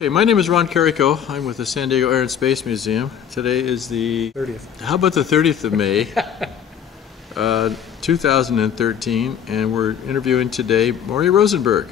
Hey, my name is Ron Carrico. I'm with the San Diego Air and Space Museum. Today is the 30th. How about the 30th of May, uh, 2013, and we're interviewing today Maury Rosenberg.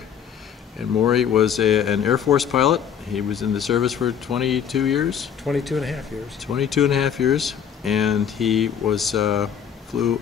And Maury was a, an Air Force pilot. He was in the service for 22 years, 22 and a half years. 22 and a half years, and he was uh, flew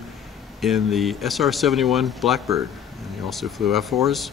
in the SR-71 Blackbird. And he also flew F-4s,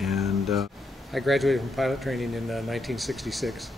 and uh, I graduated from pilot training in uh, 1966.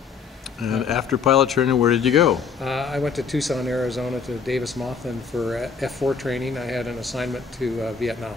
and after pilot training, where did you go? Uh, I went to Tucson, Arizona to Davis Monthan for uh, F4 training. I had an assignment to uh, Vietnam.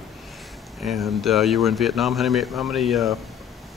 And uh, you were in Vietnam. How many, how many uh,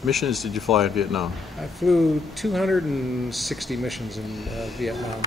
missions did you fly in Vietnam? I flew 260 missions in uh, Vietnam.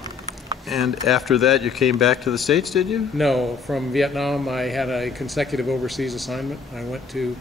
And after that, you came back to the States, did you? No, from Vietnam, I had a consecutive overseas assignment. I went to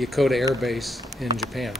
Yokota Air Base in Japan.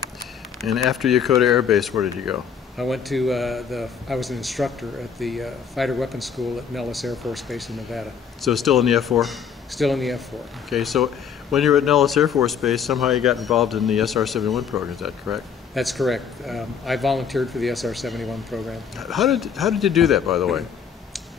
And after Yokota Air Base, where did you go? I went to uh, the, I was an instructor at the uh, Fighter Weapons School at Nellis Air Force Base in Nevada. So still in the F-4? Still in the F4. Okay, so when you were at Nellis Air Force Base, somehow you got involved in the SR-71 program, is that correct? That's correct. Um, I volunteered for the SR-71 program. How did, how did you do that, by the way?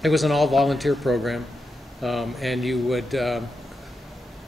It was an all-volunteer program, um, and you would um,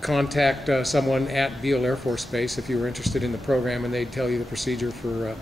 contact uh, someone at Beale Air Force Base if you were interested in the program, and they'd tell you the procedure for uh,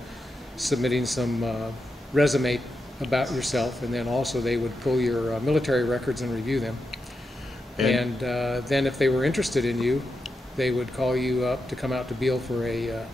submitting some uh, resume about yourself, and then also they would pull your uh, military records and review them. And- And uh, then if they were interested in you, they would call you up to come out to Beale for a uh,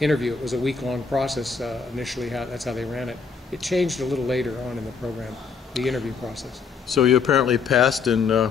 interview. It was a week-long process uh, initially, how, that's how they ran it. It changed a little later on in the program, the interview process. So you apparently passed, and uh,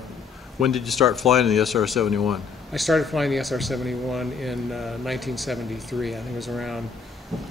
when did you start flying in the SR-71? I started flying the SR-71 in uh, 1973. I think it was around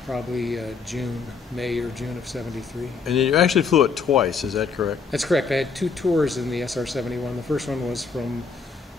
probably uh, June, May or June of 73. And you actually flew it twice, is that correct? That's correct. I had two tours in the SR-71. The first one was from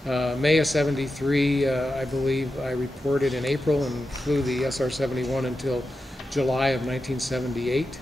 uh, May of 73, uh, I believe. I reported in April and flew the SR-71 until July of 1978.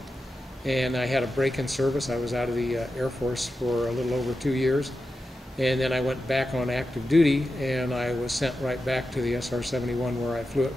And I had a break in service. I was out of the uh, Air Force for a little over two years. And then I went back on active duty and I was sent right back to the SR-71 where I flew it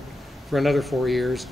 for another four years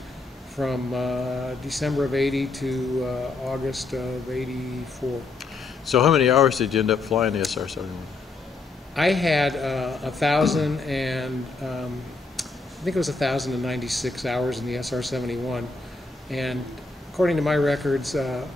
from uh, December of 80 to uh, August of 84. So how many hours did you end up flying the SR-71? I had uh, a thousand and um, I think it was a thousand and ninety-six hours in the SR-71, and according to my records, uh,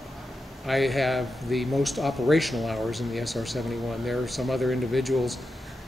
I have the most operational hours in the SR-71. There are some other individuals,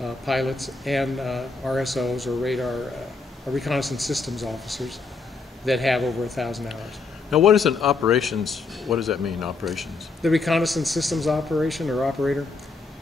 uh, pilots and uh, RSOs or radar uh, reconnaissance systems officers that have over a thousand hours. Now, what is an operations, what does that mean, operations? the reconnaissance systems operation or operator.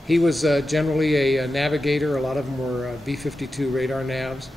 He was uh, generally a, a navigator. A lot of them were uh, B-52 radar navs.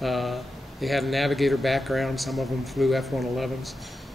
Uh, they had a navigator background. Some of them flew F-111s.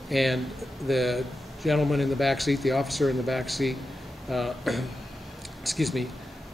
And the gentleman in the back seat, the officer in the back seat, uh, excuse me,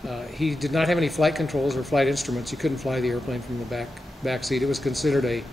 uh, he did not have any flight controls or flight instruments. You couldn't fly the airplane from the back back seat. It was considered a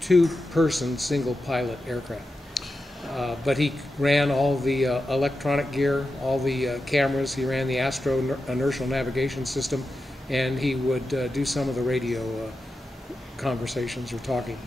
two-person single-pilot aircraft. Uh, but he ran all the uh, electronic gear, all the uh, cameras. He ran the astro inertial navigation system, and he would uh, do some of the radio uh, conversations or talking.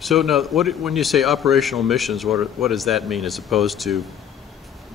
So now, what, when you say operational missions, what, are- what does that mean as opposed to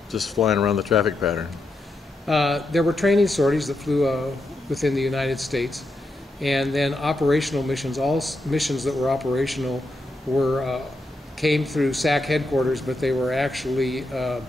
just flying around the traffic pattern? Uh, there were training sorties that flew uh, within the United States, and then operational missions. All s- missions that were operational were uh, came through SAC headquarters, but they were actually uh, uh,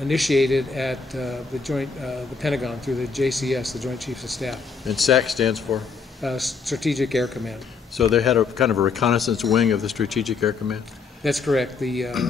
initiated at uh, the joint, uh, the Pentagon through the JCS, the Joint Chiefs of Staff, And SAC stands for? uh, Strategic Air Command. So they had a kind of a reconnaissance wing of the Strategic Air Command? That's correct. The uh,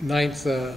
ninth uh,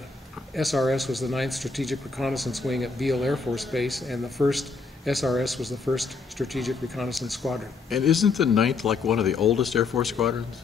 SRS was the ninth Strategic Reconnaissance Wing at Beale Air Force Base, and the first SRS was the first Strategic Reconnaissance Squadron. And isn't the ninth like one of the oldest Air Force squadrons?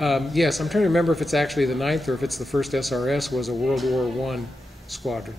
Um, yes, I'm trying to remember if it's actually the ninth or if it's the first SRS was a World War One squadron.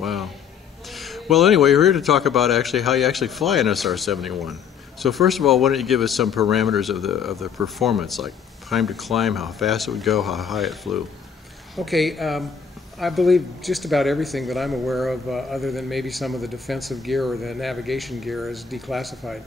Wow. Well, anyway, we're here to talk about actually how you actually fly an SR-71. So first of all, why don't you give us some parameters of the of the performance, like time to climb, how fast it would go, how high it flew? Okay, um, I believe just about everything that I'm aware of, uh, other than maybe some of the defensive gear or the navigation gear, is declassified.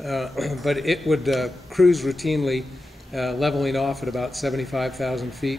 Uh, but it would uh, cruise routinely uh, leveling off at about 75,000 feet,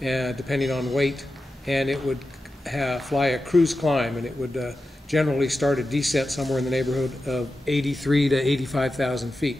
uh, depending on weight, and it would ha fly a cruise climb, and it would uh, generally start a descent somewhere in the neighborhood of 83 to 85,000 feet.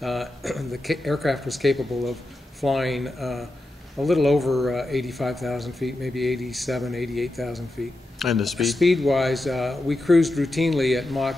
Uh, the aircraft was capable of flying uh, a little over uh, 85,000 feet, maybe 87, 88,000 feet. And the speed? Speed-wise, uh, we cruised routinely at Mach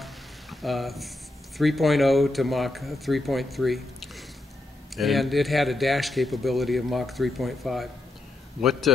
uh, 3.0 to Mach 3.3, and it had a dash capability of Mach 3.5. What,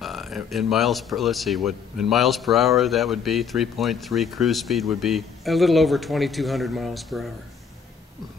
uh, uh, in miles per, let's see, what, in miles per hour, that would be 3.3 cruise speed would be? A little over 2,200 miles per hour.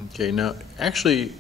Okay, now, actually,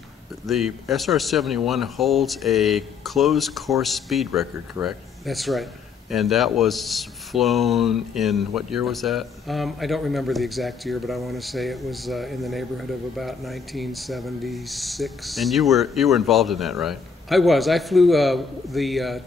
the SR-71 holds a closed course speed record, correct? That's right. And that was flown in, what year was that? Um, I don't remember the exact year, but I want to say it was uh, in the neighborhood of about 1976. And you were, you were involved in that, right? I was. I flew uh, the.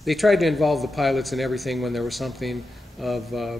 Uh, they tried to involve the pilots in everything when there was something of, uh,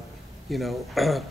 you know,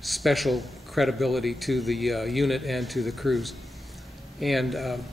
special credibility to the uh, unit and to the crews. And um,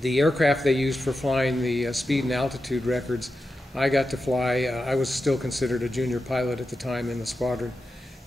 the aircraft they used for flying the uh, speed and altitude records, I got to fly. Uh, I was still considered a junior pilot at the time in the squadron,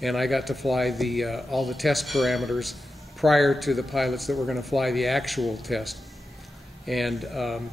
and I got to fly the uh, all the test parameters prior to the pilots that were going to fly the actual test. And um,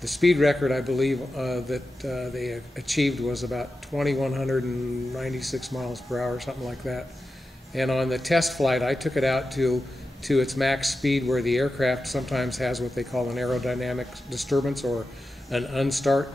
the speed record, I believe, uh, that uh, they achieved was about 2,196 miles per hour, something like that. And on the test flight, I took it out to to its max speed, where the aircraft sometimes has what they call an aerodynamic disturbance or an unstart,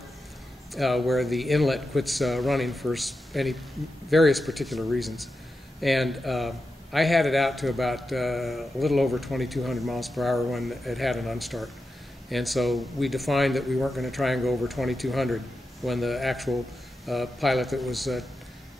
uh, where the inlet quits uh, running for any various particular reasons. And uh, I had it out to about uh, a little over 2,200 miles per hour when it had an unstart. And so we defined that we weren't going to try and go over 2,200 when the actual uh, pilot that was uh,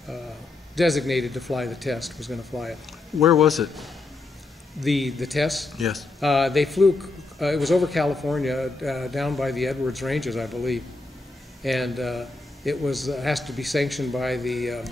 uh, designated to fly the test was going to fly it. Where was it? The, the test, Yes. uh, they flew, uh, it was over California, uh, down by the Edwards Ranges, I believe. And uh, it was, uh, has to be sanctioned by the, um,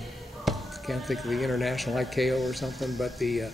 can't think of the international ICAO or something, but the, uh,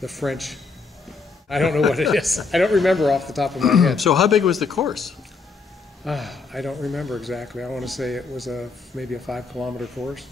the French, I don't know what it is. I don't remember off the top of my head. So how big was the course? Ah, I don't remember exactly. I want to say it was a, maybe a five-kilometer course.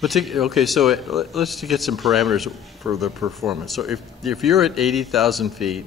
Let's take, okay, so it- let- let's get some parameters for the performance. So if, if you're at 80,000 feet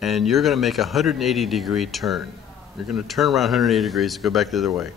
and you're going to make a 180 degree turn, you're going to turn around 180 degrees and go back the other way,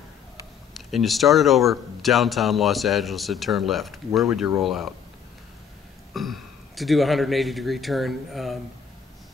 and you started over downtown Los Angeles and turn left, where would you roll out? to do a 180 degree turn. Um,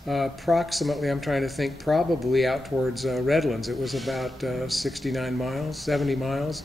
uh, approximately, I'm trying to think, probably out towards uh, Redlands. It was about uh, 69 miles, 70 miles.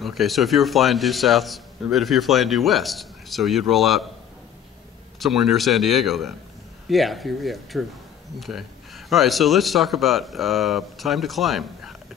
Okay, so if you were flying due south, but if you're flying due west, so you'd roll out somewhere near San Diego then? Yeah, if you, yeah, true. Okay. All right, so let's talk about uh, time to climb.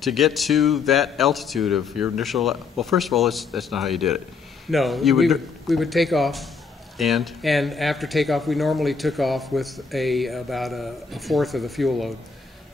To get to that altitude of your initial, well, first of all, that's, that's not how you did it. No, You we would- would, we would take off, And, and after takeoff, we normally took off with a about a, a fourth of the fuel load,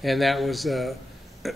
and that was uh,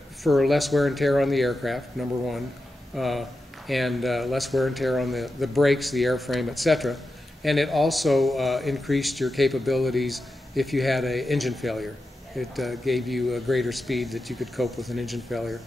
for less wear and tear on the aircraft. Number one, uh, and uh, less wear and tear on the the brakes, the airframe, et cetera. And it also uh, increased your capabilities if you had an engine failure. It uh, gave you a greater speed that you could cope with an engine failure,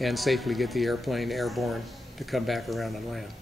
and safely get the airplane airborne to come back around and land.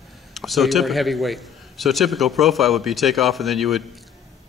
so you weren't heavy weight. So a typical profile would be take off and then you would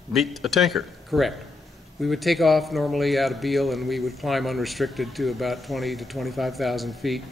meet a tanker. Correct. We would take off normally out of Beale and we would climb unrestricted to about 20 to 25,000 feet.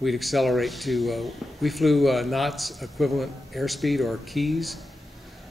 We'd accelerate to, uh, we flew uh, knots equivalent airspeed or keys,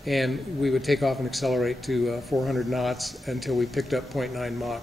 and we would take off and accelerate to uh, 400 knots until we picked up 0.9 Mach.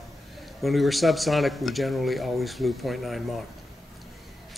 When we were subsonic, we generally always flew 0.9 Mach.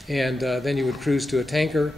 And uh, then you would cruise to a tanker,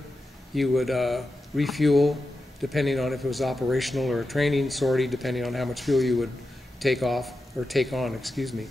you would uh, refuel, depending on if it was operational or a training sortie, depending on how much fuel you would take off, or take on, excuse me.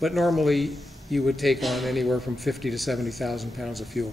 But normally, you would take on anywhere from 50 to 70,000 pounds of fuel.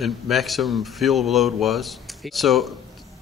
And maximum fuel load was? So,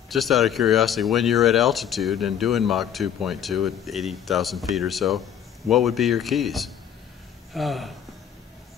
just out of curiosity, when you're at altitude and doing Mach 2.2 at 80,000 feet or so, what would be your keys? Uh,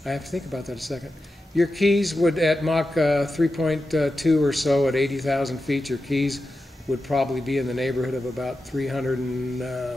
I have to think about that a second. Your keys would, at Mach uh, 3.2 or so, at 80,000 feet, your keys would probably be in the neighborhood of about 300 and, uh,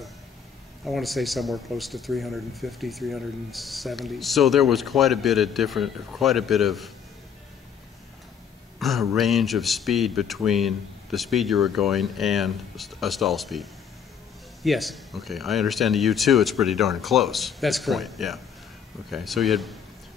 I want to say somewhere close to 350, 370. So there was quite a bit of different, quite a bit of range of speed between the speed you were going and a stall speed. Yes, Okay, I understand the U-2, it's pretty darn close. That's Point, correct. Yeah, okay, so you had,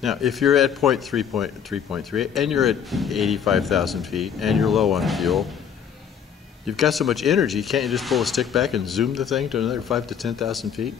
now, if you're at point three point, three point three, and you're at eighty-five thousand feet, and you're low on fuel, you've got so much energy, can't you just pull a stick back and zoom the thing to another five to ten thousand feet?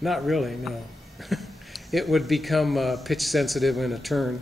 not really, no. It would become uh, pitch sensitive in a turn,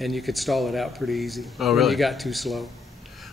and you could stall it out pretty easy. Oh, When you got too slow.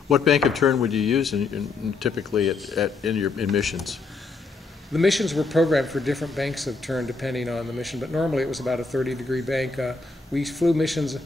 What bank of turn would you use in, in typically at, at, in your, in missions? The missions were programmed for different banks of turn depending on the mission, but normally it was about a 30-degree bank. Uh, We flew missions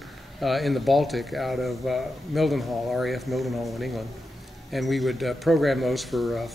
uh, in the Baltic out of uh, Mildenhall, RAF Mildenhall in England, and we would uh, program those for uh,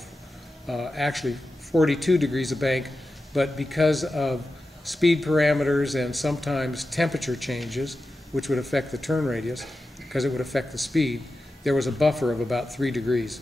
uh, actually 42 degrees of bank, but because of speed parameters and sometimes temperature changes, which would affect the turn radius, because it would affect the speed, there was a buffer of about three degrees.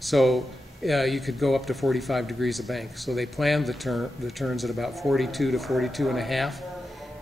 So uh, you could go up to 45 degrees of bank. So they planned the turn, the turns at about 42 to 42 and a half.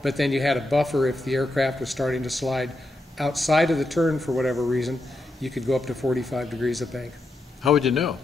But then you had a buffer if the aircraft was starting to slide outside of the turn for whatever reason, you could go up to 45 degrees of bank. How would you know?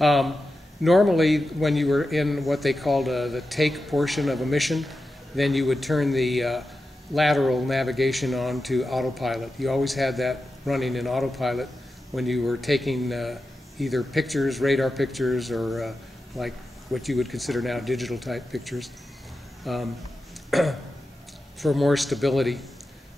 Um, normally, when you were in what they called uh, the take portion of a mission, then you would turn the uh, lateral navigation on to autopilot. You always had that running in autopilot when you were taking uh, either pictures, radar pictures, or uh, like what you would consider now digital type pictures. Um, for more stability,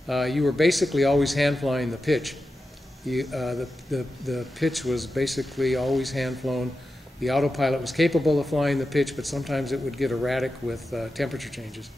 uh, you were basically always hand flying the pitch. You, uh, the, the, the pitch was basically always hand flown. The autopilot was capable of flying the pitch, but sometimes it would get erratic with uh, temperature changes.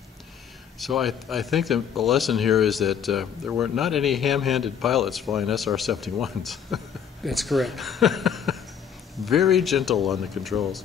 So I, I think the, the lesson here is that uh, there were not any ham-handed pilots flying SR-71s. That's correct. Very gentle on the controls.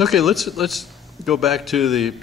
Okay, let's, let's go back to the,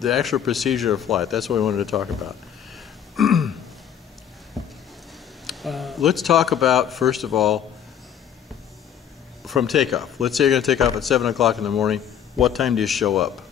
the actual procedure of flight. That's what we wanted to talk about. Let's talk about, first of all, from takeoff. Let's say you're going to take off at 7 o'clock in the morning. What time do you show up?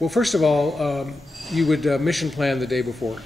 Well, first of all, um, you would uh, mission plan the day before.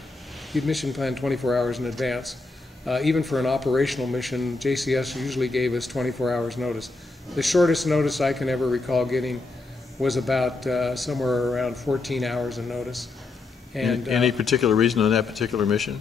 You'd mission plan 24 hours in advance. Uh, even for an operational mission, JCS usually gave us 24 hours notice. The shortest notice I can ever recall getting was about uh, somewhere around 14 hours of notice. And Any uh, particular reason on that particular mission?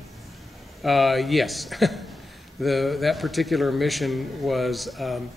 uh, yes, the that particular mission was um,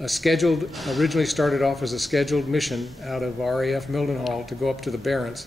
a scheduled. Originally started off as a scheduled mission out of RAF Mildenhall to go up to the Barents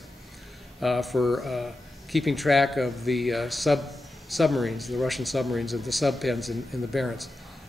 uh, for uh, keeping track of the uh, sub submarines, the Russian submarines, of the subpens in, in the Barents,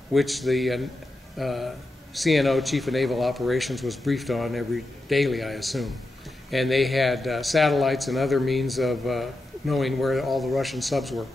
which the uh, uh, CNO, Chief of Naval Operations, was briefed on every daily, I assume. And they had uh, satellites and other means of uh, knowing where all the Russian subs were.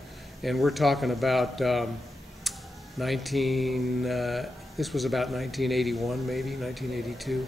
And we're talking about um, 19, uh, this was about 1981, maybe, 1982.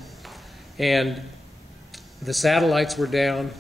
And the satellites were down.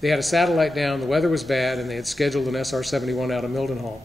They had a satellite down, the weather was bad, and they had scheduled an SR 71 out of Mildenhall.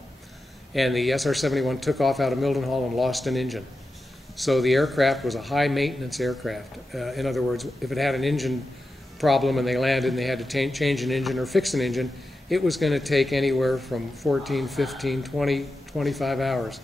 And the SR 71 took off out of Mildenhall and lost an engine. So the aircraft was a high maintenance aircraft. Uh, in other words, if it had an engine problem and they landed and they had to change an engine or fix an engine, it was going to take anywhere from 14, 15, 20, 25 hours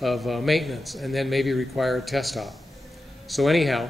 of uh, maintenance and then maybe require a test hop. So, anyhow,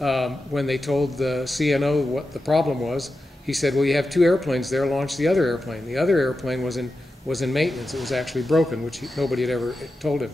um, when they told the CNO what the problem was, he said, Well, you have two airplanes there, launch the other airplane. The other airplane was in, was in maintenance, it was actually broken, which he, nobody had ever told him.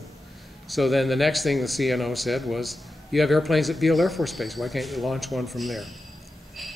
So then the next thing the CNO said was, You have airplanes at Beale Air Force Base, why can't you launch one from there?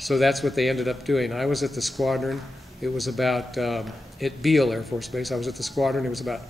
So that's what they ended up doing. I was at the squadron. It was about um, at Beale Air Force Base. I was at the squadron. It was about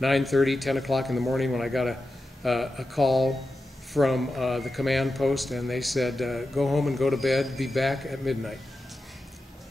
9:30, 10 o'clock in the morning when I got a uh, a call from uh, the command post, and they said, uh, "Go home and go to bed. Be back at midnight."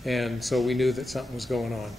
And so we knew that something was going on.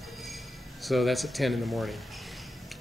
So that's at 10 in the morning.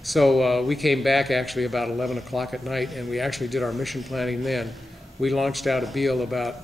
So uh, we came back actually about 11 o'clock at night, and we actually did our mission planning then. We launched out of Beale about,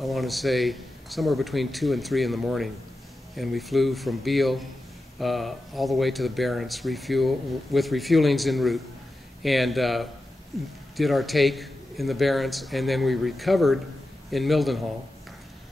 I want to say, somewhere between 2 and 3 in the morning. And we flew from Beale uh, all the way to the Barents, refuel, with refuelings en route, and uh, did our take in the Barents, and then we recovered in Mildenhall.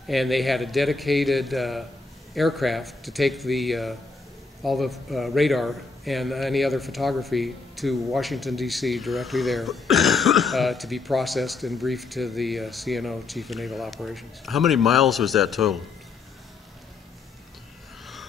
And they had a dedicated uh, aircraft to take the, uh, all the uh, radar and any other photography to Washington DC directly there uh, to be processed and briefed to the uh, CNO, Chief of Naval Operations. How many miles was that total?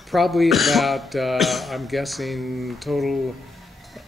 Probably about, uh, I'm guessing total,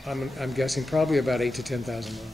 I'm, I'm guessing probably about eight to 10,000 miles.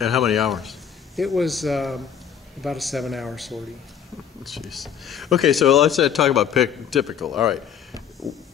And how many hours? It was um, about a seven-hour sortie. Jeez. Okay, so let's uh, talk about pick, typical. All right.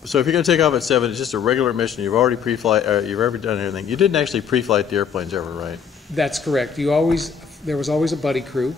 So if you're going to take off at seven, it's just a regular mission. You've already pre-flight. Uh, you've ever done anything. You didn't actually pre-flight the airplanes ever, right? That's correct. You always, there was always a buddy crew,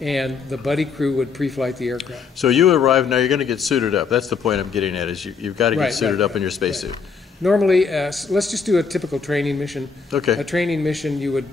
and the buddy crew would pre-flight the aircraft. So you arrive now. You're going to get suited up. That's the point I'm getting at. Is you, you've got to get Right, suited right, up in your spacesuit. Normally, uh, let's just do a typical training mission. Okay. A training mission, you would,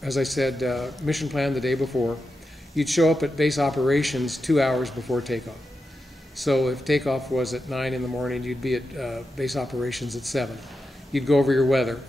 as I said, uh, mission plan the day before. You'd show up at base operations two hours before takeoff. So if takeoff was at nine in the morning, you'd be at uh, base operations at seven. You'd go over your weather.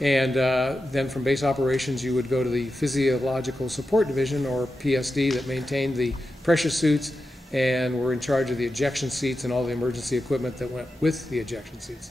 And uh, then from base operations, you would go to the Physiological Support Division, or PSD, that maintained the pressure suits and were in charge of the ejection seats and all the emergency equipment that went with the ejection seats.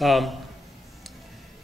Um,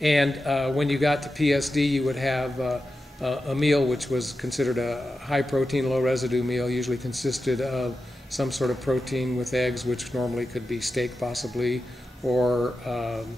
And uh, when you got to PSD, you would have uh, a meal which was considered a high-protein, low-residue meal, usually consisted of some sort of protein with eggs, which normally could be steak possibly, or um,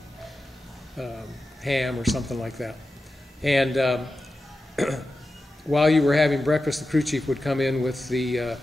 um, ham or something like that. And um, while you were having breakfast, the crew chief would come in with the uh,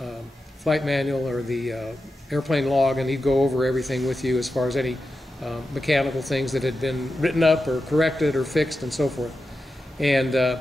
um, flight manual or the uh, airplane log, and he'd go over everything with you as far as any uh, mechanical things that had been written up or corrected or fixed and so forth. And uh,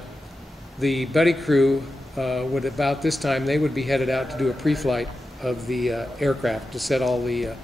the buddy crew would, about this time, they would be headed out to do a pre-flight of the uh, aircraft to set all the uh,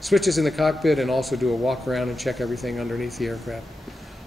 switches in the cockpit and also do a walk around and check everything underneath the aircraft.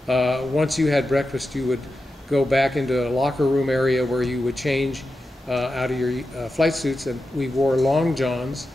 Uh, Once you had breakfast, you would go back into a locker room area where you would change uh, out of your uh, flight suits, and we wore long johns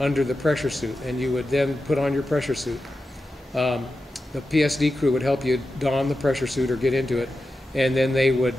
under the pressure suit, and you would then put on your pressure suit. Um, The PSD crew would help you don the pressure suit or get into it, and then they would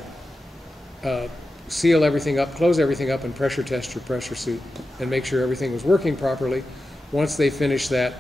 uh, seal everything up, close everything up, and pressure test your pressure suit and make sure everything was working properly. Once they finished that,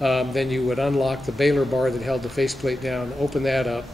um, then you would unlock the bailer bar that held the faceplate down, open that up,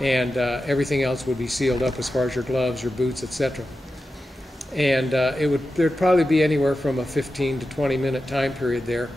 and uh, everything else would be sealed up as far as your gloves, your boots, etc. And uh, it would there'd probably be anywhere from a 15 to 20 minute time period there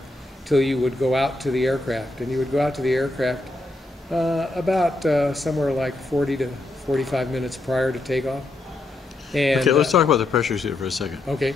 till you would go out to the aircraft, and you would go out to the aircraft uh, about uh, somewhere like 40 to 45 minutes prior to takeoff. And, Okay, let's uh, talk about the pressure suit for a second. Okay.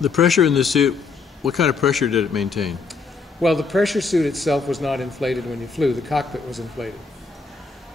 The pressure in the suit. What kind of pressure did it maintain? Well, the pressure suit itself was not inflated when you flew. The cockpit was inflated.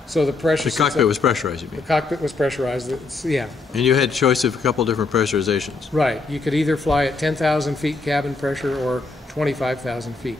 So the pressure. The cockpit was pressurized, you The cockpit was pressurized. It's, yeah, And you had choice of a couple different pressurizations. right. You could either fly at 10,000 feet cabin pressure or 25,000 feet.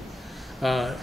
Uh,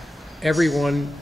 everyone,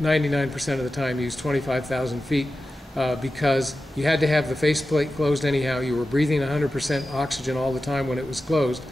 99% of the time, used 25,000 feet uh, because you had to have the faceplate closed anyhow. You were breathing 100% oxygen all the time when it was closed.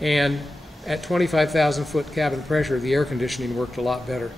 And at 25,000 foot cabin pressure, the air conditioning worked a lot better.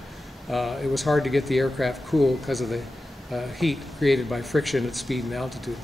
Uh, it was hard to get the aircraft cool because of the uh, heat created by friction at speed and altitude.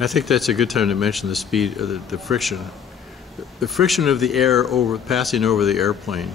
I think that's a good time to mention the speed, uh, the, the friction. The friction of the air over passing over the airplane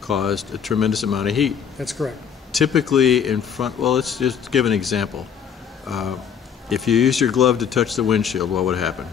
caused a tremendous amount of heat. That's correct. Typically, in front. Well, let's just give an example. Uh, if you use your glove to touch the windshield, what would happen?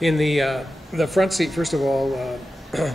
In the uh, the front seat, first of all, uh,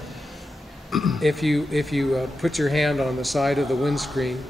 if you if you uh, put your hand on the side of the windscreen,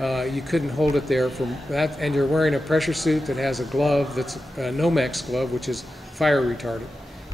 uh, you couldn't hold it there from that, and you're wearing a pressure suit that has a glove that's a Nomex glove, which is fire retardant.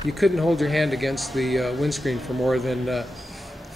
You couldn't hold your hand against the windscreen for more than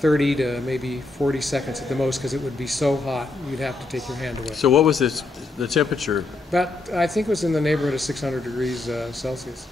30 to maybe 40 seconds at the most, because it would be so hot you'd have to take your hand away. So, what was this, the temperature? But I think it was in the neighborhood of 600 degrees uh, Celsius.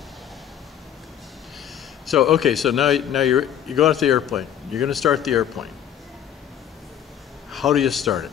So, okay, so now, now you're you go out the airplane. You're going to start the airplane. How do you start it?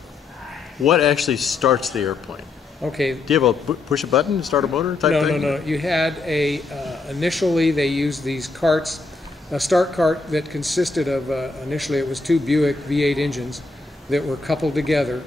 What actually starts the airplane? Okay, Do you have a push a button and start a motor type No, no, thing? no. You had a, uh, initially, they used these carts, a start cart that consisted of, uh, initially, it was two Buick V8 engines that were coupled together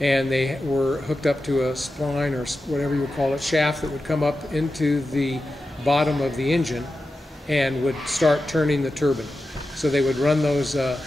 and they were hooked up to a spline or whatever you would call it, shaft that would come up into the bottom of the engine and would start turning the turbine. So they would run those uh,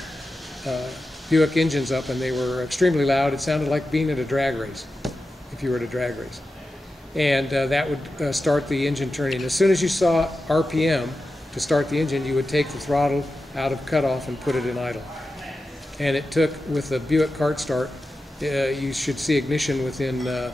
uh, Buick engines up, and they were extremely loud. It sounded like being at a drag race, if you were at a drag race. And uh, that would uh, start the engine turning. As soon as you saw RPM to start the engine, you would take the throttle out of cutoff and put it in idle. And it took, with the Buick Cart Start, uh, you should see ignition within, uh,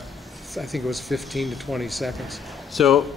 I think it was 15 to 20 seconds. So,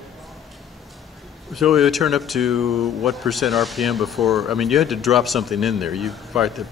so it would turn up to what percent RPM before, I mean, you had to drop something in there. You fight the,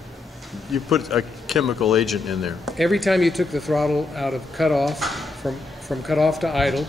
you put a chemical agent in there. every time you took the throttle out of cutoff, from, from cutoff to idle,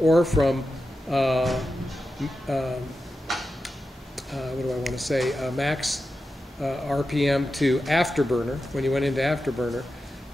or from, uh, um, uh, what do I want to say, uh, max uh, RPM to afterburner, when you went into afterburner,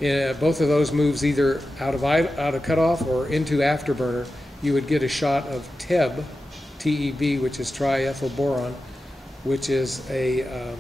uh, both of those moves either out of, out of cutoff or into afterburner, you would get a shot of TEB, TEB, which is triethyl boron, which is a, um,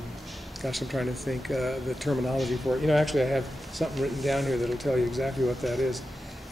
gosh, I'm trying to think uh, the terminology for it. You know, actually, I have something written down here that'll tell you exactly what that is.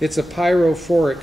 It's a pyrophoric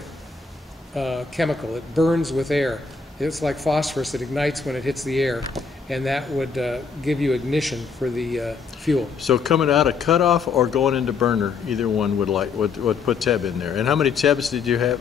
uh, chemical. It burns with air. It's like phosphorus. It ignites when it hits the air, and that would uh, give you ignition for the uh, fuel. So coming out of cutoff or going into burner, either one would like, would, would put TEB in there. And how many TEBs did you have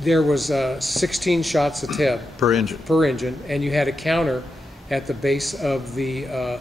There was uh, 16 shots of TEB per engine? per engine, and you had a counter at the base of the uh,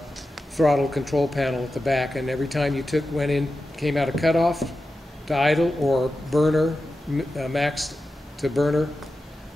throttle control panel at the back, and every time you took, went in, came out of cutoff to idle, or burner, uh, max to burner,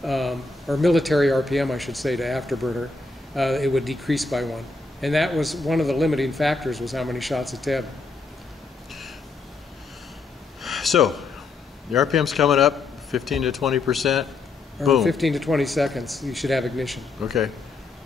um, or military RPM, I should say, to afterburner, uh, it would decrease by one. And that was, one of the limiting factors was how many shots of TEB. So, the RPM's coming up, 15 to 20 percent. Boom. 15 to 20 seconds, you should have ignition. Okay.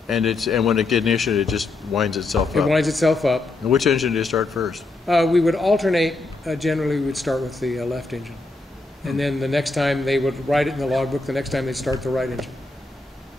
And it's, and when it gets ignition, it just winds itself It up. It winds itself up. And which engine do you start first? Uh, we would alternate, uh, generally we would start with the uh, left engine. And then the next time, they would write it in the logbook, the next time they'd start the right engine.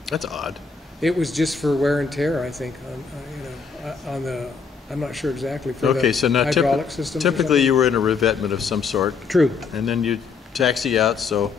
That's odd. It was just for wear and tear, I think, on, uh, you know, uh, on the, I'm not sure exactly, for Okay, the so now hydraulic typ- systems or typically you were in a revetment of some sort. True, and then you taxi out, so,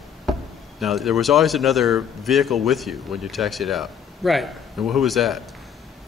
now, there was always another vehicle with you when you taxied out. right. And who was that?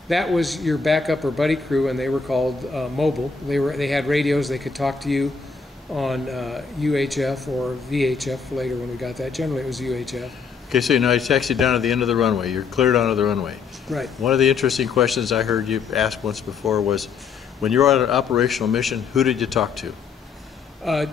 That was your backup or buddy crew, and they were called uh, mobile. They were, they had radios, they could talk to you on uh, UHF or VHF later when we got that. Generally, it was UHF. Okay, so now you taxied down to the end of the runway, you're cleared onto the runway. Right. One of the interesting questions I heard you ask once before was, when you were on an operational mission, who did you talk to? Uh,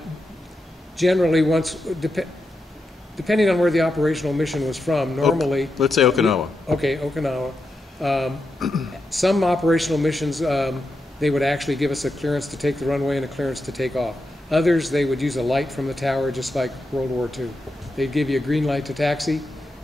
Generally, once, dep- depending on where the operational mission was from, normally, Let's say Okinawa. okay, Okinawa. Um, Some operational missions, um, they would actually give us a clearance to take the runway and a clearance to take off. Others, they would use a light from the tower, just like World War II. They'd give you a green light to taxi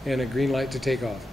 and a green light to take off.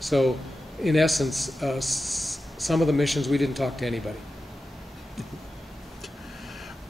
So, in essence, uh, s- some of the missions, we didn't talk to anybody.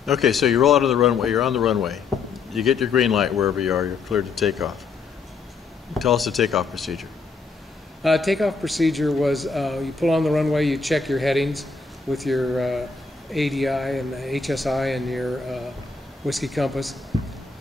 Okay, so you roll out of the runway, you're on the runway. You get your green light wherever you are, you're cleared to take off. Tell us the takeoff procedure. Uh, takeoff procedure was uh, you pull on the runway, you check your headings with your uh, ADI and HSI and your uh, whiskey compass,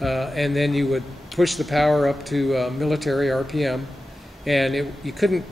uh, and then you would push the power up to uh, military RPM, and it, you couldn't.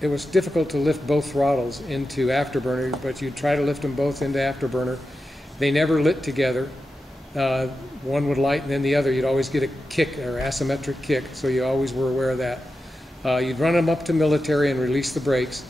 It was difficult to lift both throttles into afterburner, but you'd try to lift them both into afterburner. They never lit together. Uh, one would light and then the other. You'd always get a kick or asymmetric kick, so you always were aware of that. Uh, you'd run them up to military and release the brakes.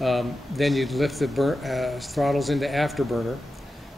Um, then you'd lift the uh, throttles into afterburner,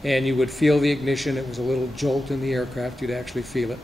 and you would feel the ignition. It was a little jolt in the aircraft. You'd actually feel it.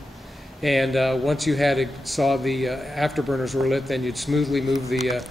And uh, once you had a, saw the uh, afterburners were lit, then you'd smoothly move the uh,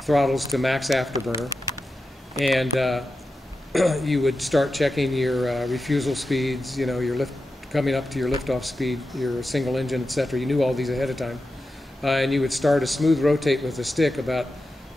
throttles to max afterburner, and uh, you would start checking your uh, refusal speeds. You know, your lift coming up to your liftoff speed, your single engine, etc. You knew all these ahead of time and you would start a smooth rotate with the stick about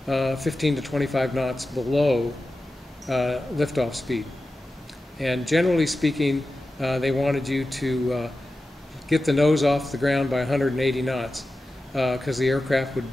uh, 15 to 25 knots below uh, liftoff speed. And generally speaking, uh, they wanted you to uh, get the nose off the ground by 180 knots because the aircraft would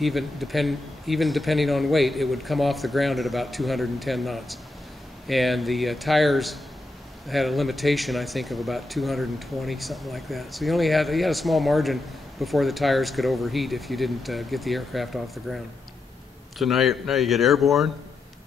even depend even depending on weight, it would come off the ground at about 210 knots. And the tires had a limitation, I think, of about 220, something like that. So you only had, you had a small margin before the tires could overheat if you didn't uh, get the aircraft off the ground. So now you now you get airborne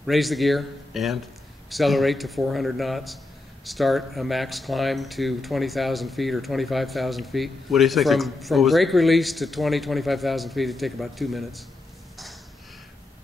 Raise the gear, and accelerate to 400 knots, start a max climb to 20,000 feet or 25,000 feet. what do you think? From, what from was- brake release to 20, 25,000 feet, it'd take about two minutes.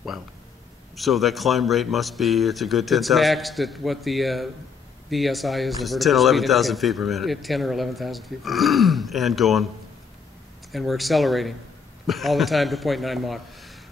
Wow. So that climb rate must be it's a good ten It's thousand. maxed at what the uh, VSI is, It's vertical 10, 11,000 feet per minute At 10 or 11,000 feet. and going. and we're accelerating all the time to 0.9 Mach.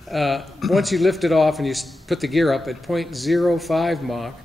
Uh, Once you lift it off and you put the gear up at 0.05 Mach,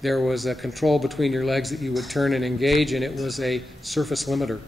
there was a control between your legs that you would turn and engage, and it was a surface limiter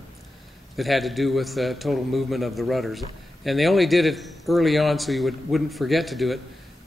that had to do with the total movement of the rudders. And they only did it early on so you would, wouldn't forget to do it,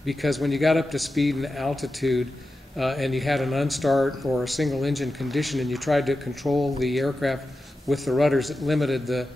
because when you got up to speed and altitude, uh, and you had an unstart or a single engine condition, and you tried to control the aircraft with the rudders, it limited the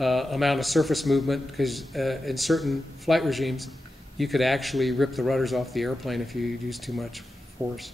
uh, amount of surface movement, because uh, in certain flight regimes, you could actually rip the rudders off the airplane if you use too much force.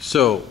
So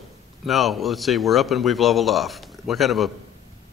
now let's say we're up and we've leveled off. What kind of a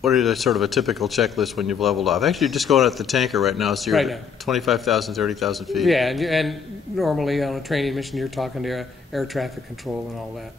what are the sort of a typical checklist when you've leveled off? Actually, you're just going at the tanker right now, so you're Right at now. 25,000, 30,000 feet. Yeah, and, and normally on a training mission, you're talking to air, air traffic control and all that.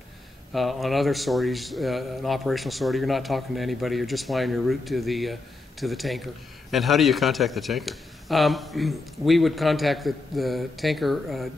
Uh, on other sorties, uh, an operational sortie, you're not talking to anybody, you're just flying your route to the, uh, to the tanker. And how do you contact the tanker? Um, we would contact the, the tanker, uh,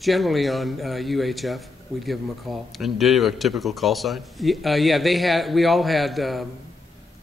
generally on, uh, UHF, we'd give them a call. And do you have a typical call sign? Uh, yeah, they had, we all had, um,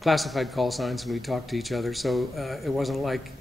classified call signs when we talked to each other, so, uh, it wasn't like,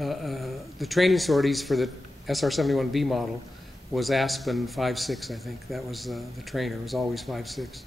uh, uh, the training sorties for the SR seventy-one B model was Aspen five-six, I think, that was, uh, the trainer, it was always five-six.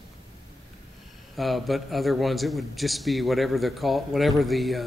Uh, but other ones, it would just be whatever the call, whatever the, uh,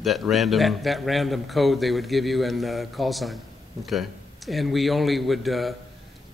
That random. that, that random code they would give you and, uh, call sign. Okay. And we only would uh,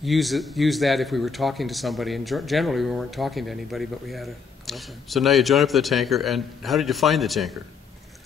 use, it- use that if we were talking to somebody, and ger- generally, we weren't talking to anybody, but we had a call sign. So now you join up the tanker, and how did you find the tanker?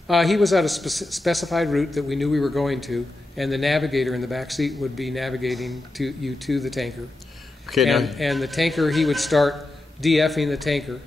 Uh, He was at a spec- specified route that we knew we were going to, and the navigator in the back seat would be navigating to, you to the tanker. Okay, now And, and the tanker, he would start DFing the tanker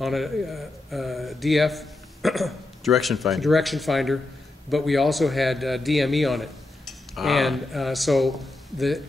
on a uh, uh, DF direction finder. direction finder, but we also had uh, DME on it. Ah. And uh, so the,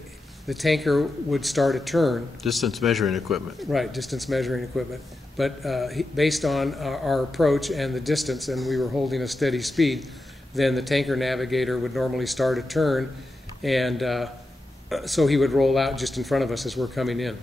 the tanker would start a turn, Distance measuring equipment. Right, distance measuring equipment. But uh, he- based on our our approach and the distance, and we were holding a steady speed, then the tanker navigator would normally start a turn, and uh, so he would roll out just in front of us as we're coming in.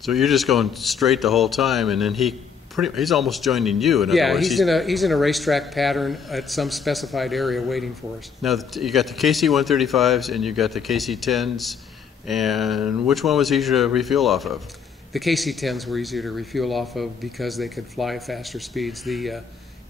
So you're just going straight the whole time, and then he pretty he's almost joining you. In Yeah, words, he's in a, he's in a racetrack pattern at some specified area waiting for us. now you got the KC-135s and you got the KC-10s, and which one was easier to refuel off of? The KC-10s were easier to refuel off of because they could fly at faster speeds. The uh,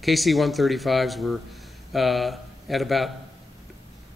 KC-135s were uh, at about,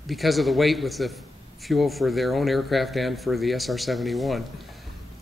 because of the weight with the fuel for their own aircraft and for the SR-71,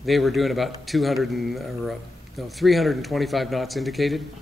they were doing about 200 and, or, uh, no, 325 knots indicated.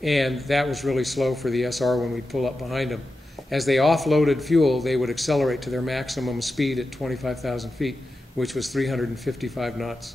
And that was really slow for the SR when we'd pull up behind them. As they offloaded fuel, they would accelerate to their maximum speed at 25,000 feet, which was 355 knots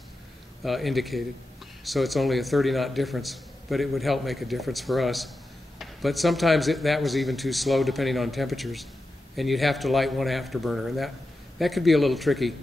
uh, indicated. So it's only a 30 knot difference, but it would help make a difference for us. But sometimes it, that was even too slow depending on temperatures, and you'd have to light one afterburner, and that, that could be a little tricky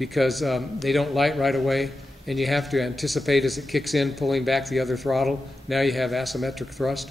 because um, they don't light right away, and you have to anticipate as it kicks in, pulling back the other throttle. Now you have asymmetric thrust,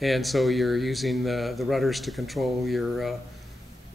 and so you're using the, the rudders to control your uh,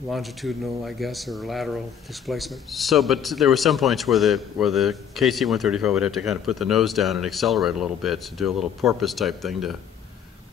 longitudinal, I guess, or lateral displacement. So, but there were some points where the where the KC-135 would have to kind of put the nose down and accelerate a little bit to do a little porpoise type thing to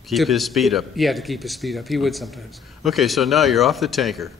keep To- his speed up. Yeah, to keep his speed up. He would sometimes. Okay, so now you're off the tanker,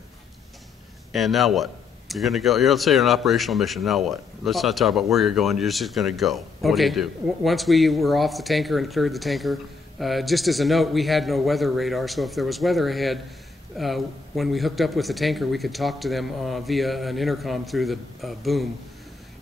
and now what? You're going to go. You're let's say you're on an operational mission. Now what? Let's not talk about where you're going. You're just going to go. What okay. do you do? W- once we were off the tanker and cleared the tanker, uh, just as a note, we had no weather radar, so if there was weather ahead, uh, when we hooked up with the tanker, we could talk to them uh, via an intercom through the uh, boom.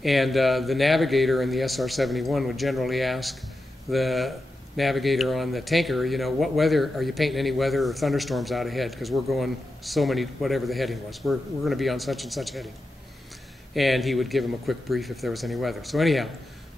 And uh, the navigator in the SR-71 would generally ask the navigator on the tanker, you know, what weather, are you painting any weather or thunderstorms out ahead? Because we're going so many, whatever the heading was, we're, we're going to be on such and such heading. And he would give him a quick brief if there was any weather. So anyhow,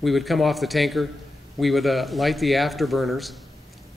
We would come off the tanker, we would uh, light the afterburners,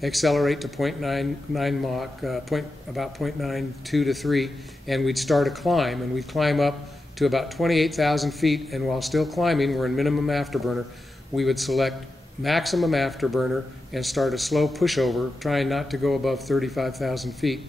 accelerate to .99 Mach, uh, point, about .92 to 3, and we'd start a climb, and we'd climb up to about 28,000 feet, and while still climbing, we're in minimum afterburner, we would select maximum afterburner and start a slow pushover, trying not to go above 35,000 feet.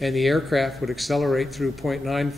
And the aircraft would accelerate through .9,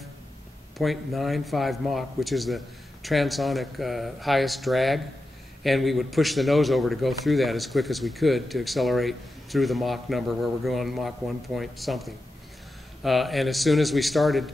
.95 Mach, which is the transonic uh, highest drag, and we would push the nose over to go through that as quick as we could to accelerate through the Mach number where we're going Mach 1 point something. Uh, and as soon as we started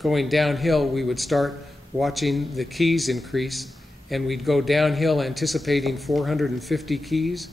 going downhill, we would start watching the KEAS increase, and we'd go downhill anticipating 450 KEAS.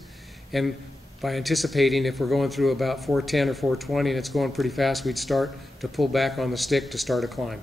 And by anticipating, if we're going through about 410 or 420 and it's going pretty fast, we'd start to pull back on the stick to start a climb.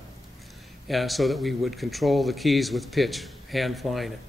Uh, so that we would control the KEAS with pitch, hand flying it.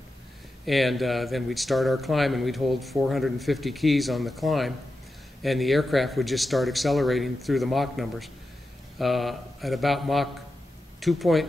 And uh, then we'd start our climb and we'd hold 450 KEAS on the climb, and the aircraft would just start accelerating through the Mach numbers. Uh, at about Mach 2.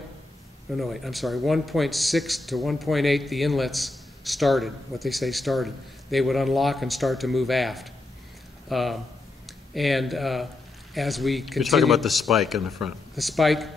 No, no, wait, I'm sorry, 1.6 to 1.8, the inlets started, what they say started. They would unlock and start to move aft. Um, and uh, as we continue. You're talking about the spike in the front. the spike,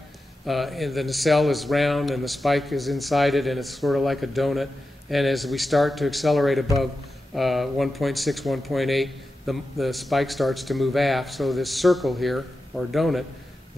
uh, and the nacelle is round and the spike is inside it and it's sort of like a donut. And as we start to accelerate above uh, 1.6, 1.8, the, the spike starts to move aft. So this circle here, or donut,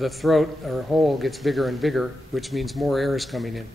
the throat or hole gets bigger and bigger, which means more air is coming in.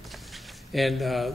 And uh,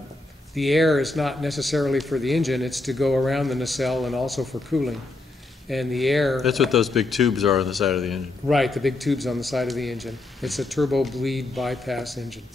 the air is not necessarily for the engine, it's to go around the nacelle and also for cooling. And the air. That's what those big tubes are on the side of the engine. Right, the big tubes on the side of the engine. It's a turbo bleed bypass engine.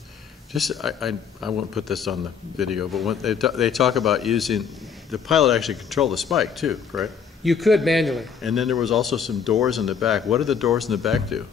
Just, I, I, I won't put this on the video, but when, they, they talk about using, the pilot actually controlled the spike too, correct? You could manually. And then there was also some doors in the back. What do the doors in the back do?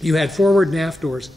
You had forward and aft doors.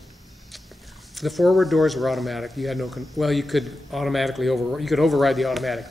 The forward doors were automatic. You had no, well, you could automatically over, you could override the automatic.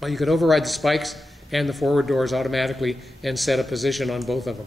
Well, you could override the spikes and the forward doors automatically and set a position on both of them,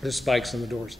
the spikes and the doors.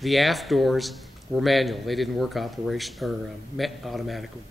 The aft doors were manual. They didn't work operation, or um, ma- automatically.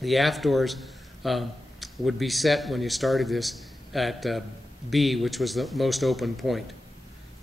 The aft doors um, would be set when you started this at uh, B, which was the most open point.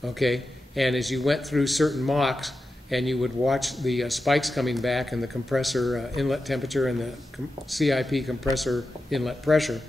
Okay? And as you went through certain Machs, and you would watch the uh, spikes coming back and the compressor uh, inlet temperature and the com- CIP compressor inlet pressure,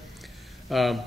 um,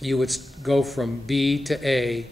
you would go from B to A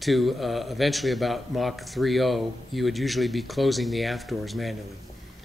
to uh, eventually about Mach 3.0, you would usually be closing the aft doors manually.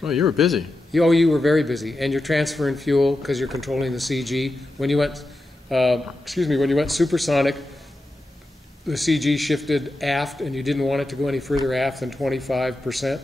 Oh, you were busy. You, oh, you were very busy, and you're transferring fuel because you're controlling the CG. When you went, uh, excuse me, when you went supersonic, the CG shifted aft, and you didn't want it to go any further aft than 25 percent.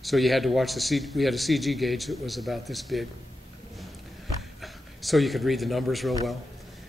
So you had to watch the C. We had a CG gauge that was about this big, so you could read the numbers real well,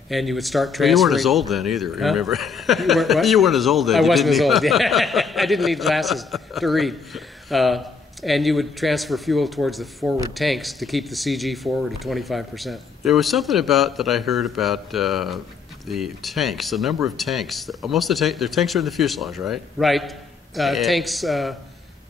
and you would start Well, transferring. you weren't as old then either, Huh? remember? You weren't? You weren't as old then. I You wasn't as old. I didn't need glasses to read. Uh, and you would transfer fuel towards the forward tanks to keep the CG forward at 25%. There was something about, that I heard about uh, the tanks, the number of tanks. Most of the tank, the tanks are in the fuselage, right? Right. Uh, tanks, uh,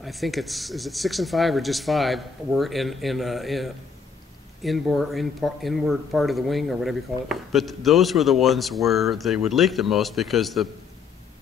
I think it's, is it six and five or just five, were in, in, uh, in inboard, in par, inward part of the wing or whatever you call it. But those were the ones where they would leak the most because the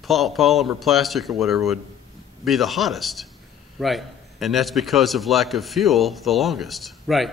pol- polymer plastic or whatever would be the hottest. Right, And that's because of lack of fuel the longest. right,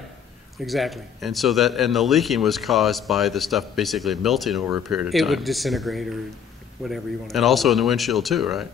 exactly. And so that, and the leaking was caused by the stuff basically melting over a period of time. It would disintegrate or whatever you want to And also in the windshield too, right?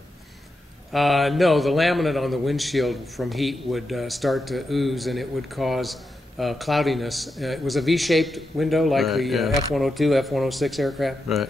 Uh, no, the laminate on the windshield from heat would uh, start to ooze and it would cause uh, cloudiness. Uh, it was a V-shaped window like Right, the uh, yeah. F-102, F-106 aircraft. Right.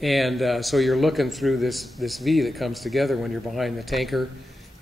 And uh, so you're looking through this, this V that comes together when you're behind the tanker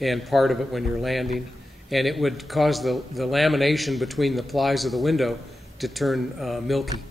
and part of it when you're landing. And it would cause the, the lamination between the plies of the window to turn uh, milky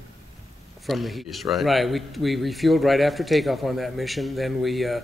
from the heat. Right. Right. We, we refueled right after takeoff on that mission. Then we uh,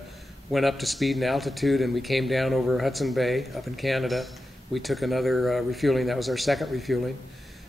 went up to speed and altitude and we came down over Hudson Bay up in Canada. We took another uh, refueling. That was our second refueling.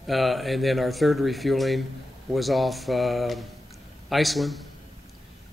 Uh, and then our third refueling was off uh, Iceland.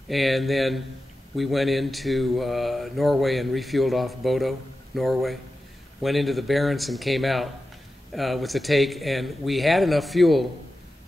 And then we went into uh, Norway and refueled off Bodo, Norway. Went into the Barents and came out uh, with the take. And we had enough fuel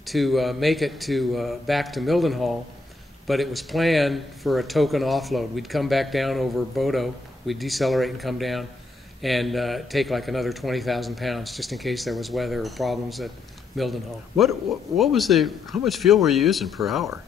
to uh, make it to, uh, back to Mildenhall, but it was planned for a token offload. We'd come back down over Bodo, we'd decelerate and come down, and uh, take like another 20,000 pounds, just in case there was weather or problems at Mildenhall. What what was the, how much fuel were you using per hour?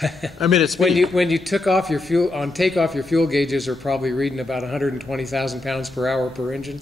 I mean, it's When you, when you took off your fuel, on takeoff, your fuel gauges are probably reading about 120,000 pounds per hour per engine.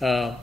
Uh,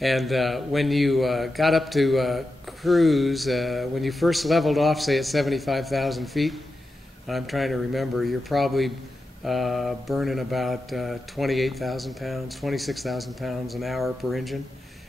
And uh, when you uh, got up to uh, cruise, uh, when you first leveled off, say at 75,000 feet, I'm trying to remember, you're probably uh, burning about uh, 28,000 pounds, 26,000 pounds an hour per engine.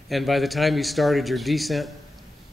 And by the time you started your descent,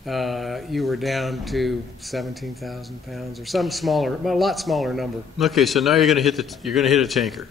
uh, you were down to 17,000 pounds or some smaller, a lot smaller number. Okay, so now you're gonna hit the, you're gonna hit a tanker.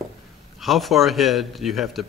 How far ahead do you have to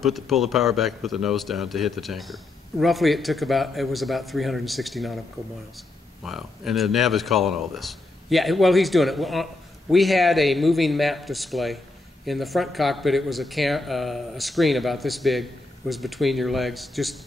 put the, pull the power back, put the nose down to hit the tanker? Roughly, it took about, it was about 360 nautical miles. Wow, and the nav is calling all this. Yeah, well, he's doing it. Uh, We had a moving map display. In the front cockpit, it was a cam, uh, a screen about this big, was between your legs, just,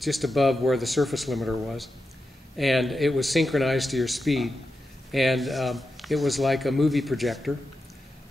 just above where the surface limiter was. And it was synchronized to your speed. And um, it was like a movie projector.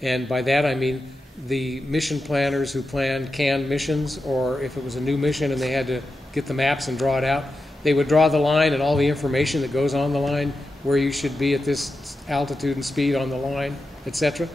And by that, I mean the mission planners who planned canned missions, or if it was a new mission and they had to get the maps and draw it out, they would draw the line and all the information that goes on the line, where you should be at this altitude and speed on the line, etc.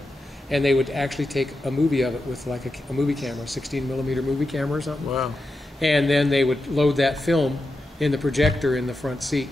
And they would actually take a movie of it with like a, a movie camera, 16 millimeter movie camera or something. Wow. And then they would load that film in the projector in the front seat.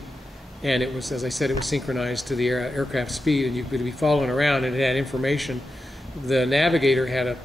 And it was, as I said, it was synchronized to the air, aircraft speed, and you could be following around, and it had information. The navigator had a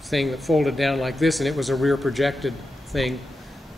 thing that folded down like this, and it was a rear projected thing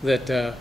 that uh,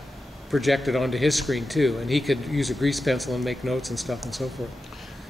projected onto his screen too, and he could use a grease pencil and make notes and stuff and so forth.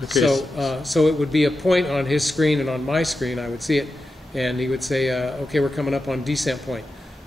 Okay, So, uh, so it would be a point on his screen and on my screen, I would see it, and he would say, uh, okay, we're coming up on descent point.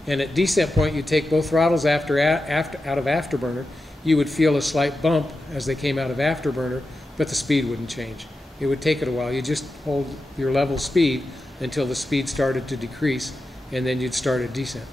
And at descent point, you take both throttles after, after, out of afterburner, you would feel a slight bump as they came out of afterburner, but the speed wouldn't change. It would take it a while. You just hold your level speed until the speed started to decrease, and then you'd start a descent.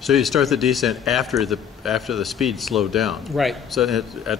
So you start the descent after the, after the speed slowed down? Right. So at, at,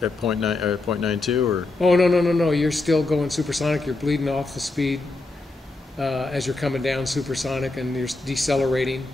at point nine, uh, point nine two, or, Oh, no, no, no, no, you're still going supersonic, you're bleeding off the speed uh, as you're coming down supersonic, and you're decelerating,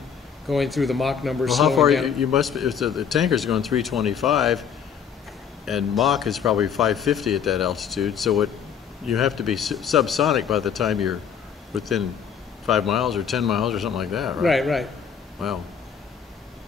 going through the Mach numbers, well, how far, slowing you, you must, be- if the, the tanker's going three twenty-five, and Mach is probably five fifty at that altitude, so it, you have to be su- subsonic by the time you're within five miles or ten miles or something like that, right? Right, right. Wow.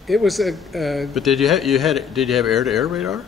It was a, uh, But did you have, you had, did you have air-to-air radar?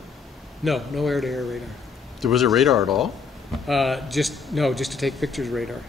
no, no air-to-air radar. There was a radar at all? Uh, Just, no, just to take pictures radar.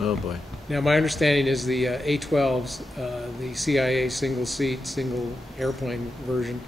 Oh, boy. Now, my understanding is the uh, A-12s, uh, the CIA single-seat, single airplane version,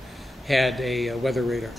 had a uh, weather radar.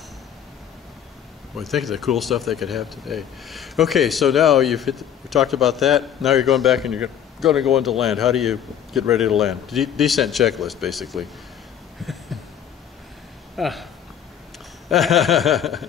Well, think of the cool stuff they could have today. Okay, so now you've hit, we talked about that. Now you're going back and you're going to go into land. How do you get ready to land? De- descent checklist, basically.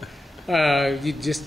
Uh, you just,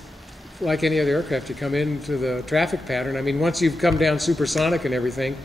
like any other aircraft, you come into the traffic pattern. I mean, once you've come down supersonic and everything,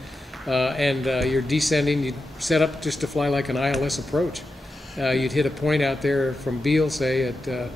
uh, and uh, you're descending, you set up just to fly like an ILS approach. Uh, you'd hit a point out there from Beale, say, at uh,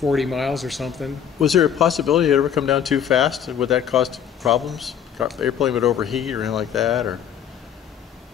40 miles or something. Was there a possibility you'd ever come down too fast? Would that cause problems? Car- Airplane would overheat or anything like that, or?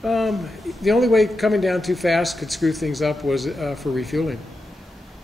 Um, the only way coming down too fast could screw things up was uh, for refueling,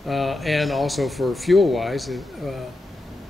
uh, and also for fuel-wise, uh,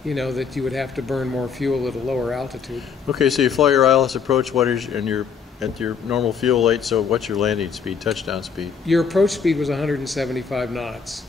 you know that you would have to burn more fuel at a lower altitude. Okay, so you fly your ILS approach, what is, and you're at your normal fuel rate, so what's your landing speed, touchdown speed? Your approach speed was 175 knots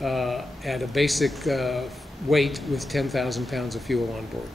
uh, at a basic uh, weight with 10,000 pounds of fuel on board.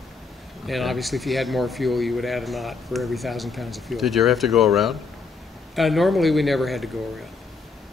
And obviously, if you had more fuel, you would add a knot for every thousand pounds of fuel. Did you ever have to go around? Uh, normally, we never had to go around.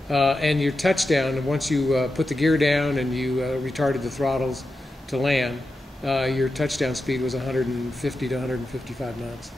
Uh, and your touchdown, once you uh, put the gear down and you uh, retarded the throttles to land, uh, your touchdown speed was 150 to 155 knots.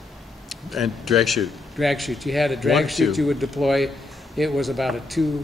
And drag chute? Drag chute. You had a drag One, chute two. you would deploy. It was about a two,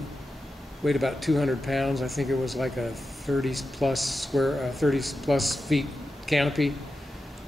weighed about 200 pounds. I think it was like a 30 plus square, uh, 30 plus feet canopy.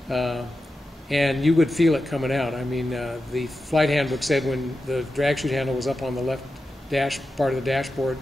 Uh, and you would feel it coming out. I mean, uh, the flight handbook said when the drag chute handle was up on the left dash part of the dashboard,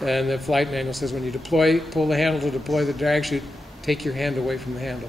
And the flight manual says when you deploy, pull the handle to deploy the drag chute, take your hand away from the handle.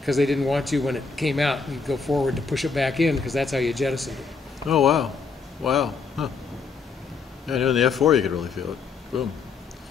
Because they didn't want you, when it came out, you'd go forward to push it back in, because that's how you jettisoned it. Oh, wow, wow, huh. Yeah, I know in the F4 you could really feel it, boom.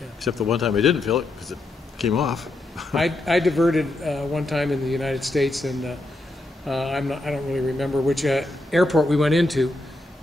Yeah. Except the one time I didn't feel it, because it came off. I, I diverted uh, one time in the United States, and uh, uh, I'm not, I don't really remember which uh, airport we went into,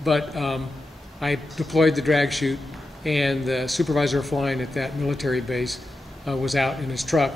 but um, I deployed the drag chute, and the supervisor of flying at that military base uh, was out in his truck,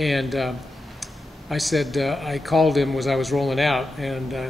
and um, I said uh, I called him as I was rolling out, and uh,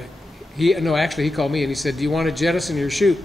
he no, actually he called me and he said, "Do you want to jettison your chute?"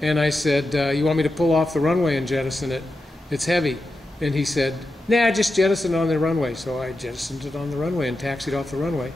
And I said, uh, "You want me to pull off the runway and jettison it? It's heavy." And he said, "Nah, just jettison it on the runway." So I jettisoned it on the runway and taxied off the runway.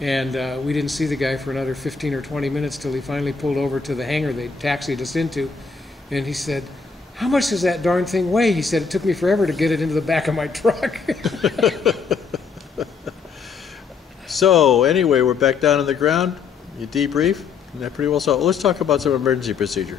And uh, we didn't see the guy for another 15 or 20 minutes till he finally pulled over to the hangar they taxied us into. And he said, How much does that darn thing weigh? He said, It took me forever to get it into the back of my truck. So, anyway, we're back down on the ground, you debrief, and that pretty well solved. Let's talk about some emergency procedure.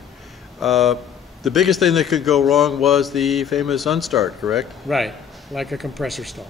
Uh, The biggest thing that could go wrong was the famous unstart, correct? right, like a compressor stall.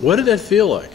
What did that feel like?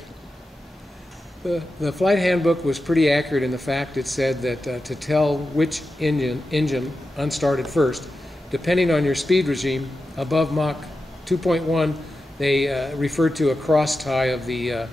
The, the flight handbook was pretty accurate in the fact it said that uh, to tell which engine, engine unstarted first, depending on your speed regime, above Mach 2.1, they uh, referred to a cross tie of the uh,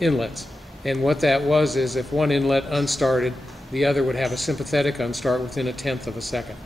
inlets. And what that was is if one inlet unstarted, the other would have a sympathetic unstart within a tenth of a second.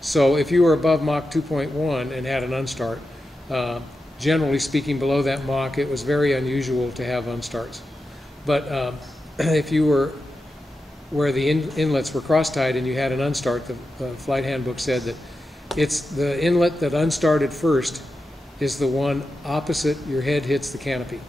So if you were above Mach 2.1 and had an unstart, uh, generally speaking, below that Mach, it was very unusual to have unstarts. But um, if you were where the in- inlets were cross-tied and you had an unstart, the, the flight handbook said that it's the inlet that unstarted first is the one opposite your head hits the canopy.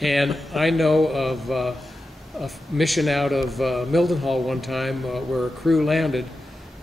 And I know of uh, a mission out of uh, Mildenhall one time uh, where a crew landed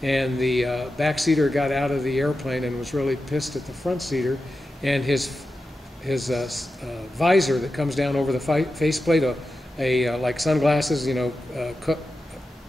and the uh, backseater got out of the airplane and was really pissed at the front seater and his his uh, uh, visor that comes down over the faceplate, a, a uh, like sunglasses, you know, uh, co-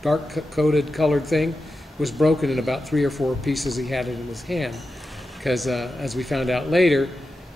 dark coated colored thing, was broken in about three or four pieces. He had it in his hand because, uh, as we found out later,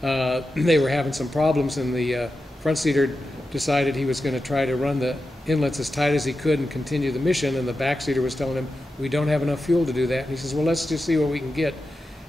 uh, they were having some problems, and the uh, front seater decided he was going to try to run the inlets as tight as he could and continue the mission. And the back seater was telling him, "We don't have enough fuel to do that." And he says, "Well, let's just see what we can get."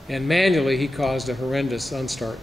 And manually, he caused a horrendous unstart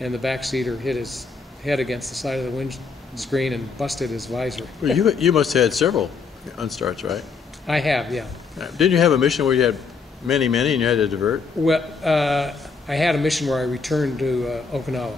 and the back seater hit his head against the side of the windscreen and busted his visor. Well, you, you must have had several unstarts, right? I have, yeah. Uh, Didn't you have a mission where you had many, many, and you had to divert? Well, uh, I had a mission where I returned to uh, Okinawa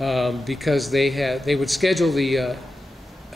um, because they had they would schedule the uh,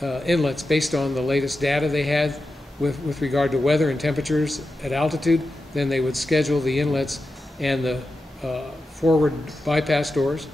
uh, inlets based on the latest data they had with with regard to weather and temperatures at altitude. Then they would schedule the inlets and the uh, forward bypass doors,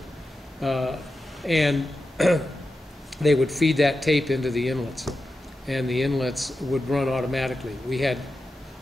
uh, and they would feed that tape into the inlets, and the inlets would run automatically. We had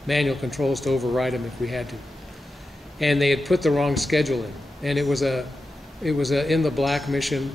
manual controls to override them if we had to and they had put the wrong schedule in. And it was a, it was a in the black mission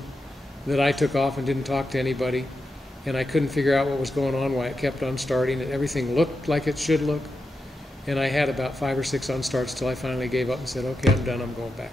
that I took off and didn't talk to anybody. And I couldn't figure out what was going on, why it kept on starting, and everything looked like it should look. And I had about five or six unstarts till I finally gave up and said, okay, I'm done, I'm going back.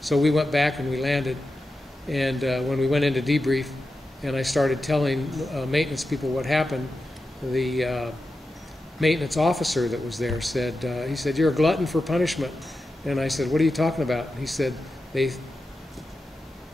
So we went back and we landed. And uh, when we went into debrief, and I started telling uh, maintenance people what happened, the uh, maintenance officer that was there said, uh, he said, "You're a glutton for punishment." And I said, "What are you talking about?" And he said, "They,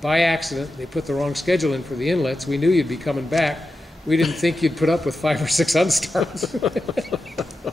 by accident, they put the wrong schedule in for the inlets. We knew you'd be coming back. We didn't think you'd put up with five or six unstarts."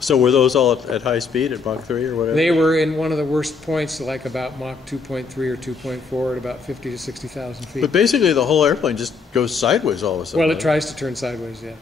So were those all at, at high speed, at Mach 3 or whatever? they were in one of the worst points, like about Mach 2.3 or 2.4 at about 50 to 60,000 feet. But basically, the whole airplane just goes sideways all of a sudden. well, it right? tries to turn sideways, yeah.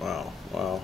Wow, wow.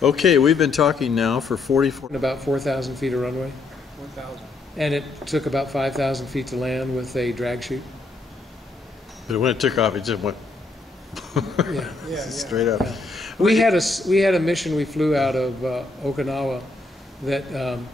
Okay, we've been talking now for 44. About 4,000 feet of runway. 1,000. And it took about 5,000 feet to land with a drag chute. But when it took off, it just went Yeah. Yeah, yeah. straight up. We had a, we had a mission, we flew out of uh, Okinawa, that um,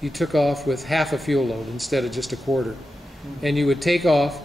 you took off with half a fuel load instead of just a quarter. And you would take off,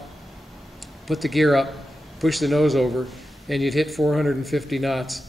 put the gear up, push the nose over, and you'd hit 450 knots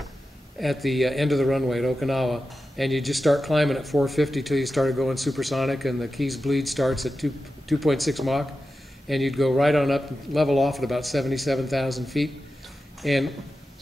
at the uh, end of the runway at Okinawa, and you just start climbing at 450 till you started going supersonic, and the KEAS bleed starts at 2, 2.6 Mach, and you'd go right on up, and level off at about 77,000 feet. And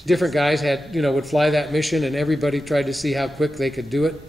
different guys had, you know, would fly that mission, and everybody tried to see how quick they could do it.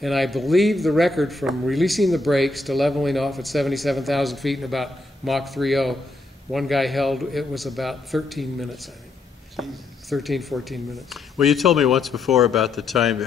And I believe the record from releasing the brakes to leveling off at 77,000 feet in about Mach 3.0, one guy held, it was about 13 minutes, I think. 13, 14 minutes. Well, you told me once before about the time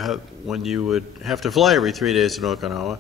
when you would have to fly every three days in Okinawa,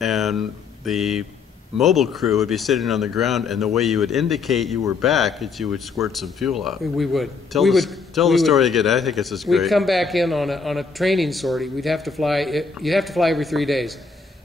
and the mobile crew would be sitting on the ground, and the way you would indicate you were back is you would squirt some fuel out. We would. Tell we the, would, tell we the would- story again. I think this is We'd come back in on a, on a training sortie. We'd have to fly, you'd have to fly every three days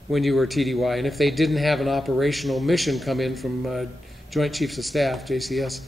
when you were TDY. And if they didn't have an operational mission come in from uh, Joint Chiefs of Staff, JCS,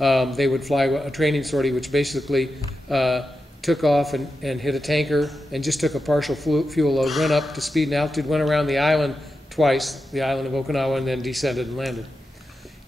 um, they would fly a training sortie, which basically uh, took off and, and hit a tanker and just took a partial fuel load, went up to speed and altitude, went around the island twice, the island of Okinawa, and then descended and landed.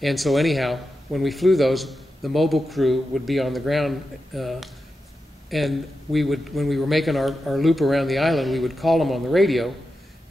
And so anyhow, when we flew those, the mobile crew would be on the ground uh, and we would, when we were making our, our loop around the island, we would call them on the radio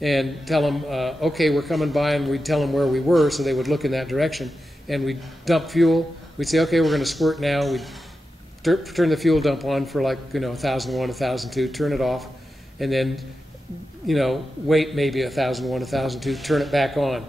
and tell them, uh, okay, we're coming by, and we'd tell them where we were, so they would look in that direction. And we'd dump fuel. We'd say, okay, we're going to squirt now. We'd tur- turn the fuel dump on for like, you know, 1,001, 1,002, turn it off, and then, you know, wait maybe a 1,001, a 1,002, turn it back on.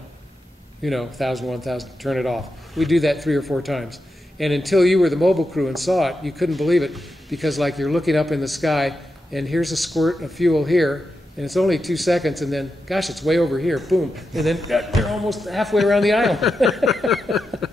You know, 1,001, 1,000, turn it off. We do that three or four times. And until you were the mobile crew and saw it, you couldn't believe it because, like, you're looking up in the sky and here's a squirt of fuel here, and it's only two seconds, and then, gosh, it's way over here, boom, and then they're almost halfway around the island.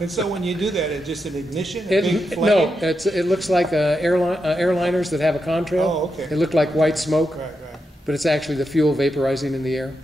And so when you do that, it's just an ignition, a It, big no, it's, it looks like uh, airline, uh, airliners that have a contrail. Oh, okay. It looked like white smoke, Right, right, but it's actually the fuel vaporizing in the air.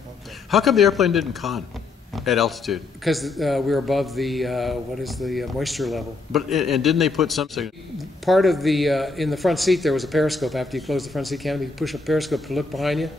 How come the airplane didn't con at altitude? because uh, we're above the uh, what is the uh, moisture level. But and and didn't they put something? part of the, uh, in the front seat, there was a periscope. After you close the front seat canopy, you push a periscope to look behind you.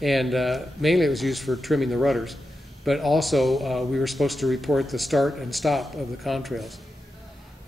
And uh, mainly it was used for trimming the rudders. But also, uh, we were supposed to report the start and stop of the contrails.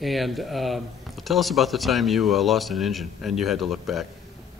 And um, Tell us about the time you uh, lost an engine and you had to look back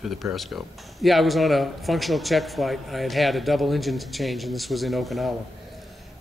through the periscope. yeah, I was on a functional check flight. I had had a double engine change, and this was in Okinawa.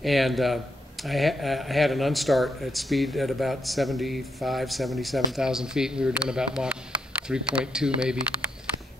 And uh, I, ha- I had an unstart at speed at about 75, 77,000 feet. We were doing about Mach 3.2 maybe.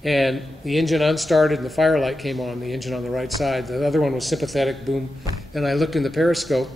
And the engine unstarted and the firelight came on, the engine on the right side. The other one was sympathetic, boom. And I looked in the periscope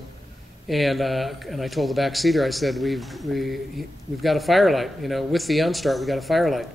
and, uh, and I told the back seater, I said, we've, we, we've got a firelight, you know, with the unstart, we got a firelight.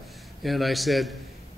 And I said,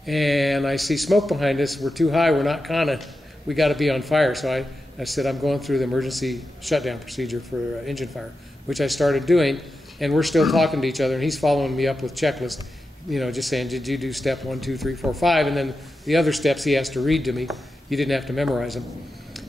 and I see smoke behind us, we're too high, we're not kinda, we gotta be on fire. So I, I said, I'm going through the emergency shutdown procedure for uh, engine fire, which I started doing. And we're still talking to each other and he's following me up with checklist you know, just saying, did you do step one, two, three, four, five? And then the other steps he has to read to me. You didn't have to memorize them.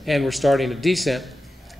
And we're starting a descent.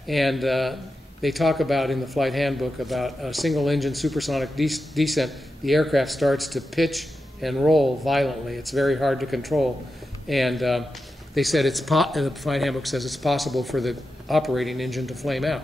And uh, they talk about in the flight handbook about a single engine supersonic des- descent. The aircraft starts to pitch and roll violently. It's very hard to control. And uh, they said it's, po- the flight handbook says it's possible for the operating engine to flame out.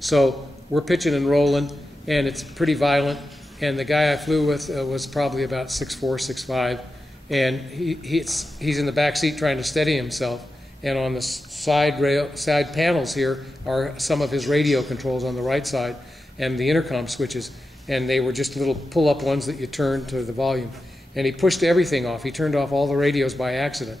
So we're pitching and rolling, and it's pretty violent. And the guy I flew with uh, was probably about six four, six five, and he, he's he's in the back seat trying to steady himself. And on the side rail, side panels here are some of his radio controls on the right side, and the intercom switches. And they were just little pull-up ones that you turn to the volume. And he pushed everything off. He turned off all the radios by accident.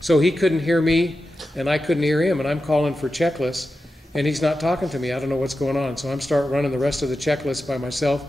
So he couldn't hear me, and I couldn't hear him. And I'm calling for checklists, and he's not talking to me. I don't know what's going on. So I'm start running the rest of the checklist by myself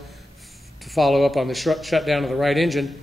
to follow up on the shut shutdown of the right engine.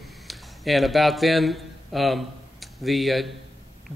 And about then, um, the uh,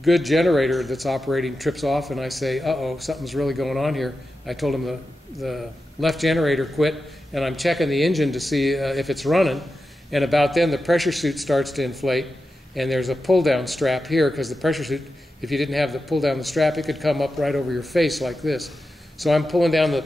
good generator that's operating trips off, and I say, "Uh-oh, something's really going on here." I told him the the left generator quit, and I'm checking the engine to see uh, if it's running. And about then, the pressure suit starts to inflate, and there's a pull down strap here because the pressure suit, if you didn't have the pull down the strap, it could come up right over your face like this. So I'm pulling down the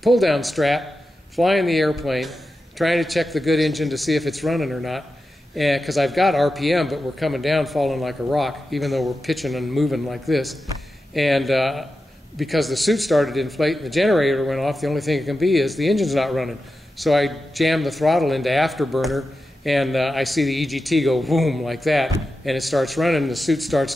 pull down strap, flying the airplane, trying to check the good engine to see if it's running or not. And because I've got RPM, but we're coming down, falling like a rock, even though we're pitching and moving like this. And uh, because the suit started to inflate and the generator went off, the only thing it can be is the engine's not running. So I jammed the throttle into afterburner And uh, I see the EGT go boom like that, and it starts running. The suit starts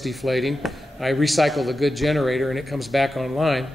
deflating. I recycle the good generator, and it comes back online.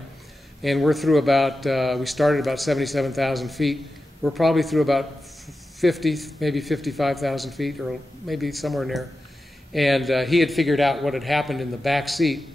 And we're through about, uh, we started about 77,000 feet. We're probably through about 50, maybe 55,000 feet, or maybe somewhere near. And uh, he had figured out what had happened in the back seat.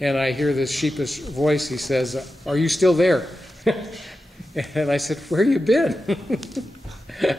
And I hear this sheepish voice. He says, Are you still there? and I said, Where you been?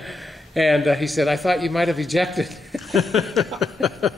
and uh, he said, I thought you might have ejected.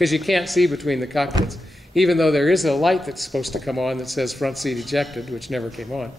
Because you can't see between the cockpits. Even though there is a light that's supposed to come on that says front seat ejected, which never came on.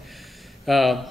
Um,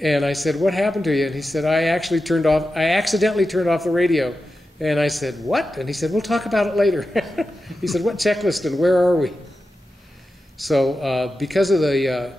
and I said, What happened to you? And he said, I actually turned off, I accidentally turned off the radio. And I said, What? And he said, We'll talk about it later. he said, What checklist and where are we? So, uh, because of the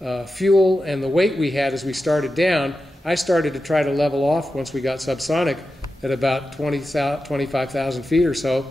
uh, uh, fuel and the weight we had as we started down, I started to try to level off once we got subsonic at about 20, 25,000 feet or so.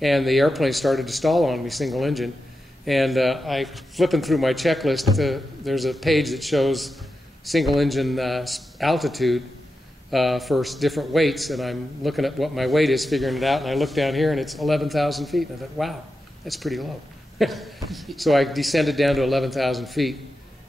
And the airplane started to stall on me, single engine. And uh, I, flipping through my checklist, uh, there's a page that shows single engine uh, altitude uh, for different weights, and I'm looking at what my weight is, figuring it out, and I look down here and it's 11,000 feet, and I thought, wow, that's pretty low. so I descended down to 11,000 feet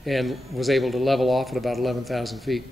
and was able to level off at about 11,000 feet.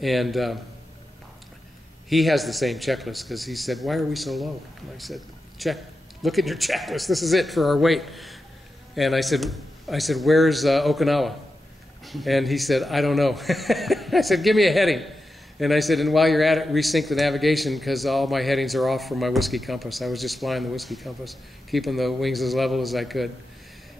And uh, he has the same checklist because he said, why are we so low? And I said, check, look at your checklist. This is it for our weight. And I said, I said, where's uh, Okinawa? And he said, I don't know. I said, give me a heading. And I said, and while you're at it, resync the navigation because all my headings are off from my whiskey compass. I was just flying the whiskey compass, keeping the wings as level as I could.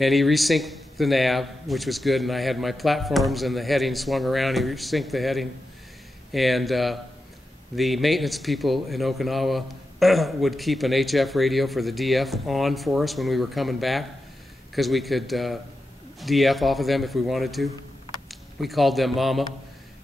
And he resynced the nav, which was good, and I had my platforms and the heading swung around. He resynced the heading. And uh, the maintenance people in Okinawa would keep an HF radio for the DF on for us when we were coming back because we could uh, DF off of them if we wanted to. We called them Mama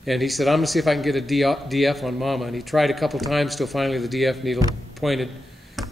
and he said, I'm going to see if I can get a DF on Mama. And he tried a couple times till finally the DF needle pointed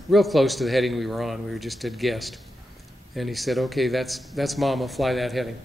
real close to the heading we were on. We were just had guessed. And he said, okay, that's, that's Mama, fly that heading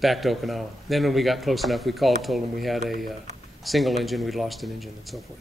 back to Okinawa. Then when we got close enough, we called, told him we had a uh, single engine, we'd lost an engine and so forth.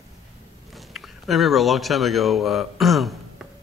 I remember a long time ago, uh,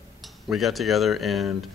we got together and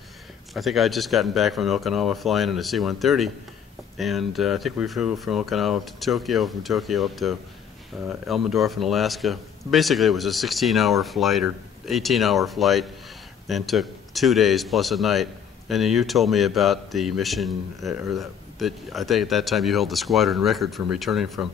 I think I had just gotten back from Okinawa flying in a C-130 and uh, I think we flew from Okinawa to Tokyo, from Tokyo up to uh, Elmendorf in Alaska. Basically, it was a 16-hour flight or 18-hour flight, and took two days plus a night. And then you told me about the mission, uh, or that, that I think at that time you held the squadron record from returning from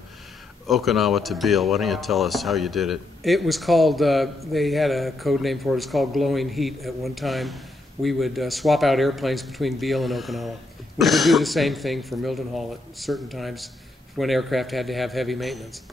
Okinawa to Beale. Why don't you tell us how you did it? It was called, uh, they had a code name for it, it's called Glowing Heat at one time. We would uh, swap out airplanes between Beale and Okinawa. We would do the same thing for Mildenhall at certain times when aircraft had to have heavy maintenance.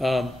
Um,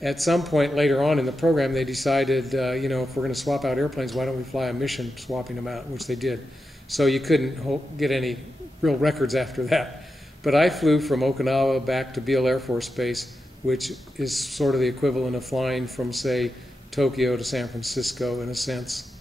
at some point later on in the program, they decided, uh, you know, if we're going to swap out airplanes, why don't we fly a mission swapping them out, which they did. So you couldn't get any real records after that. But I flew from Okinawa back to Beale Air Force Base, which is sort of the equivalent of flying from, say, Tokyo to San Francisco in a sense.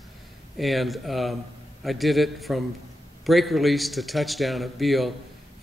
And um, I did it from break release to touchdown at Beale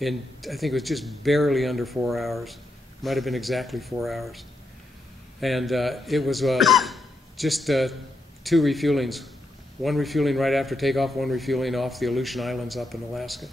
in, I think it was just barely under four hours. Might have been exactly four hours. And uh, it was uh, just uh, two refuelings. One refueling right after takeoff, one refueling off the Aleutian Islands up in Alaska.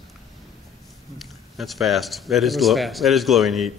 That's fast. That is, glow- fast. that is glowing heat.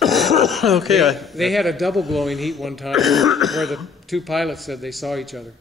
okay, I, They had a double glowing heat one time where the two pilots said they saw each other.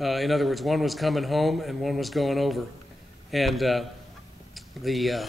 Uh, in other words, one was coming home and one was going over. And uh, the,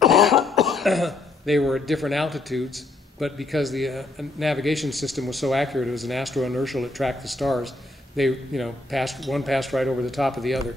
uh, they were at different altitudes, but because the uh, navigation system was so accurate, it was an astro inertial that tracked the stars. They, you know, passed one passed right over the top of the other,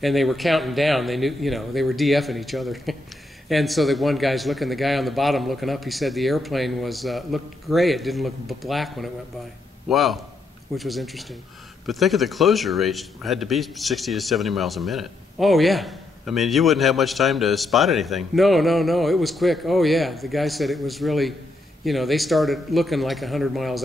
and they were counting down. They knew, you know, they were DFing each other. and so the one guy's looking, the guy on the bottom looking up. He said the airplane was uh, looked gray. It didn't look black when it went by, wow. which was interesting. But think of the closure rate had to be 60 to 70 miles a minute. Oh yeah, I mean, you wouldn't have much time to spot anything. No, no, no. It was quick. Oh yeah, the guy said it was really, you know, they started looking like hundred miles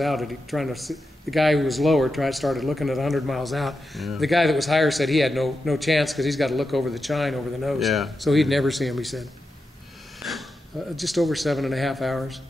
out at trying to. The guy who was lower tried started looking at hundred miles out. The guy that was higher said he had no no chance because he's got to look over the chine over the nose. Yeah. So he'd never see him. He said. Uh, just over seven and a half hours.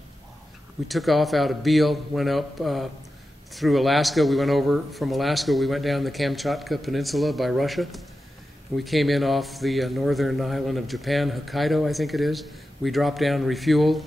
We took off out of Beale, went up uh, through Alaska. We went over from Alaska. We went down the Kamchatka Peninsula by Russia. We came in off the uh, northern island of Japan, Hokkaido, I think it is. We dropped down, refueled,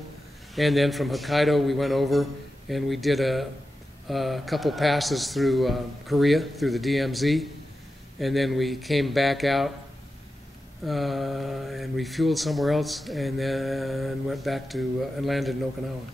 and then from Hokkaido we went over and we did a, a couple passes through uh, Korea, through the DMZ, and then we came back out uh, and refueled somewhere else, and then went back to uh, and landed in Okinawa.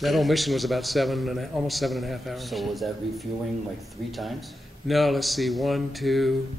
That whole mission was about seven and a, almost seven and a half hours. So was that refueling like three times? No, let's see, one, two,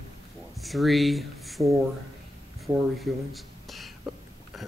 three, four, four refuelings.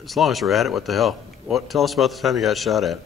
As long as we're at it, what the hell? What, tell us about the time you got shot at.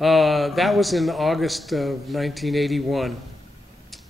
Uh, that was in August of 1981.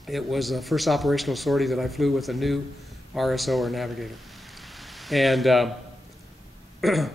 It was the first operational sortie that I flew with a new RSO or Navigator. And uh,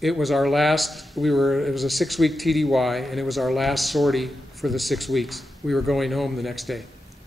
it was our last, we were, it was a six-week TDY, and it was our last sortie for the six weeks. We were going home the next day,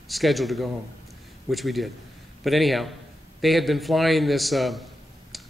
scheduled to go home, which we did. But anyhow, they had been flying this uh,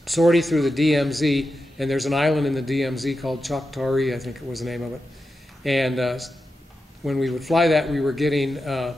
sortie through the DMZ, and there's an island in the DMZ called Choctauri, I think it was the name of it. And uh, when we would fly that, we were getting uh,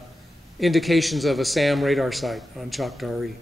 indications of a SAM radar site on Choctauri.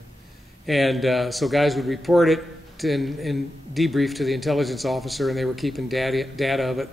And uh, so guys would report it in, in debrief to the intelligence officer, and they were keeping data, data of it.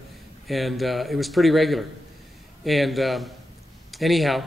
And uh, it was pretty regular. And um, anyhow,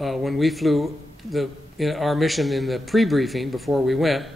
uh, when we flew the, in our mission in the pre-briefing before we went,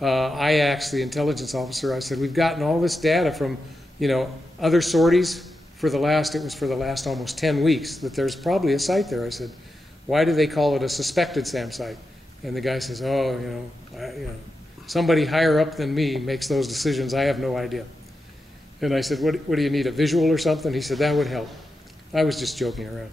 uh, I asked the intelligence officer, I said, we've gotten all this data from, you know, other sorties for the last, it was for the last almost 10 weeks, that there's probably a site there. I said, why do they call it a suspected SAM site? And the guy says, oh, you know, I, you know, somebody higher up than me makes those decisions. I have no idea. And I said, what, what do you need, a visual or something? He said, that would help. I was just joking around.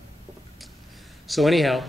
So anyhow,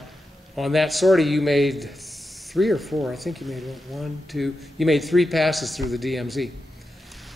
on that sortie, you made three or four. I think you made one, two. You made three passes through the DMZ,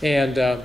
and uh,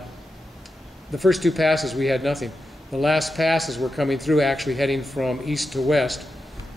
the first two passes we had nothing. The last passes were coming through, actually heading from east to west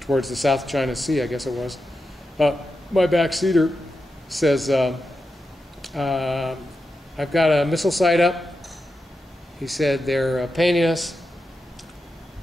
towards the South China Sea, I guess it was. Uh, my backseater says, uh, uh, "I've got a missile site up." He said they're uh, painting us.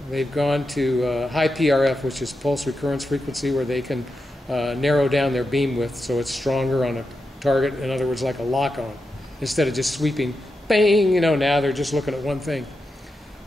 They've gone to uh, high PRF, which is pulse recurrence frequency, where they can uh, narrow down their beam width so it's stronger on a target. In other words, like a lock-on, instead of just sweeping, bang. You know, now they're just looking at one thing.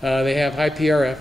They have high PRF,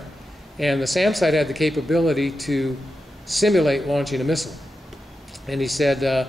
and the SAM site had the capability to simulate launching a missile. And he said uh,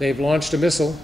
they've launched a missile,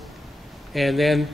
and then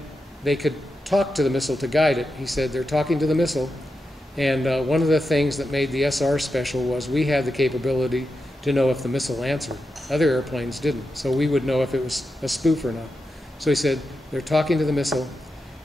they could talk to the missile to guide it. He said they're talking to the missile, and uh, one of the things that made the SR special was we had the capability to know if the missile answered. Other airplanes didn't, so we would know if it was a spoof or not. So he said they're talking to the missile,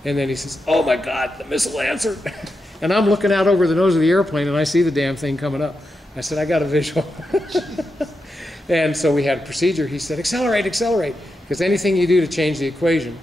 and then he says, "Oh my God, the missile answered!" and I'm looking out over the nose of the airplane, and I see the damn thing coming up. I said, "I got a visual." and so we had a procedure. He said, "Accelerate, accelerate," because anything you do to change the equation,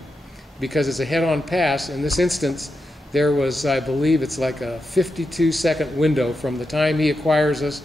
because it's a head-on pass. In this instance, there was, I believe, it's like a 52-second window from the time he acquires us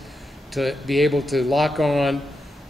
to be able to lock on,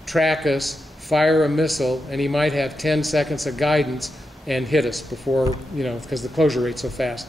track us, fire a missile, and he might have 10 seconds of guidance and hit us before, you know, because the closure rate's so fast.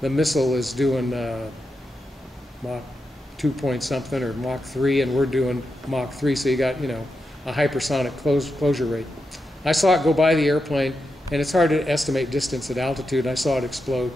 The missile is doing uh, Mach 2 point something or Mach 3, and we're doing Mach 3, so you got, you know, a hypersonic close, closure rate. I saw it go by the airplane, and it's hard to estimate distance at altitude. I saw it explode.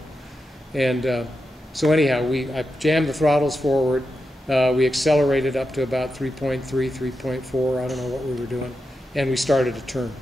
And uh, so anyhow, we I jammed the throttles forward. Uh, we accelerated up to about 3.3, 3.4. I don't know what we were doing, and we started to turn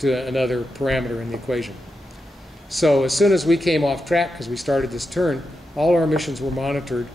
to another parameter in the equation. So as soon as we came off track, because we started this turn, all our missions were monitored,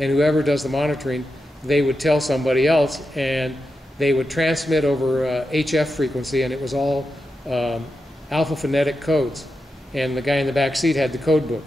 and whoever does the monitoring, they would tell somebody else, and they would transmit over uh, HF frequency, and it was all um, alpha phonetic codes. And the guy in the back seat had the code book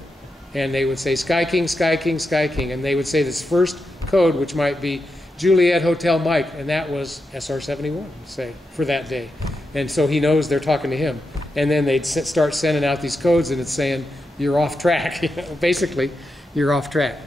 and they would say Sky King, Sky King, Sky King, and they would say this first code, which might be Juliet Hotel Mike, and that was SR71, say, for that day. And so he knows they're talking to him. And then they'd start sending out these codes, and it's saying, you're off track. Basically, you're off track.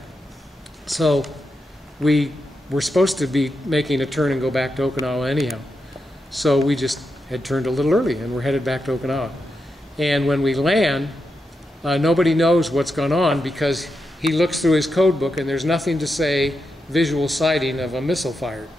So we were supposed to be making a turn and go back to Okinawa anyhow. So we just had turned a little early, and we're headed back to Okinawa. And when we land, uh, nobody knows what's gone on because he looks through his code book and there's nothing to say visual sighting of a missile fired.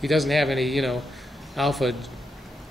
He doesn't have any, you know, alpha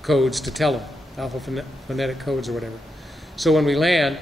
codes to tell him, alpha phonetic codes or whatever. So when we land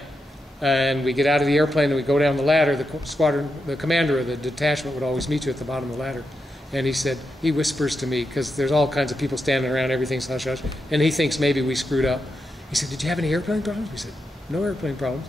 and we get out of the airplane and we go down the ladder, the squadron, the commander of the detachment would always meet you at the bottom of the ladder. And he said, he whispers to me, because there's all kinds of people standing around, everything's hush hush, and he thinks maybe we screwed up. He said, Did you have any airplane problems? We said, No airplane problems.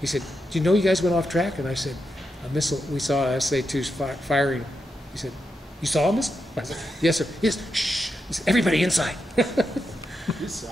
He said, Do you know you guys went off track? And I said, A missile, we saw a SA 2 fi- firing. He said, You saw a missile? I said, Yes, sir. Yes, shh. He said, Everybody inside. you That's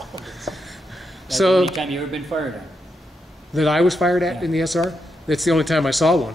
So- the only time you ever been fired on? That I was fired at in the SR. That's the only time I saw one.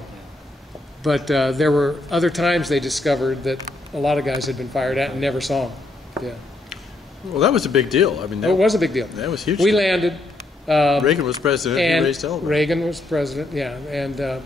But uh, there were other times they discovered that a lot of guys had been fired at and never saw them. Yeah. Well, that was a big deal. I mean, It was a big deal. that was huge. We landed. um, Reagan was president, And raised hell. Reagan was president, yeah, and uh,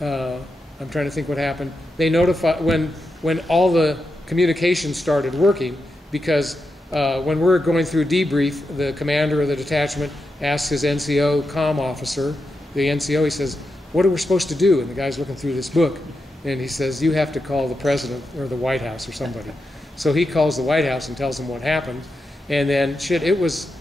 uh, I'm trying to think what happened. They notified, when, when all the communications started working, because uh, when we're going through debrief, the commander of the detachment asks his NCO comm officer, the NCO, he says, what are we supposed to do? And the guy's looking through this book, and he says, you have to call the president or the White House or somebody. So he calls the White House and tells them what happened, and then, shit, it was,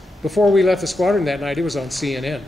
before we left the squadron that night, it was on CNN.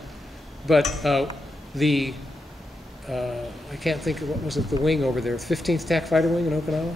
But uh, the, uh, I can't think of, what was it, the wing over there, 15th TAC Fighter Wing in Okinawa?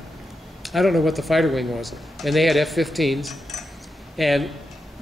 I don't know what the fighter wing was. And they had F-15s, and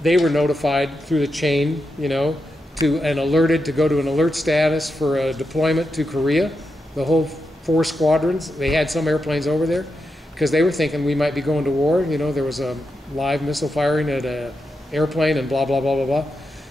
they were notified through the chain, you know, to, and alerted to go to an alert status for a deployment to Korea. The whole four squadrons, they had some airplanes over there, because they were thinking we might be going to war. You know, there was a live missile firing at a airplane and blah, blah, blah, blah, blah.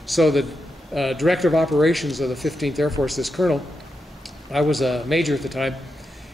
So the uh, director of operations of the 15th Air Force, this colonel, I was a major at the time,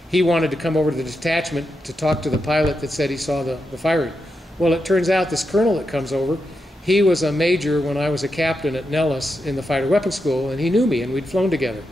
he wanted to come over to the detachment to talk to the pilot that said he saw the, the firing. Well, it turns out this colonel that comes over, he was a major when I was a captain at Nellis in the fighter weapons school, and he knew me, and we'd flown together.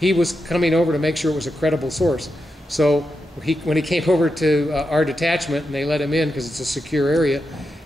He was coming over to make sure it was a credible source. So he, when he came over to uh, our detachment, and they let him in because it's a secure area,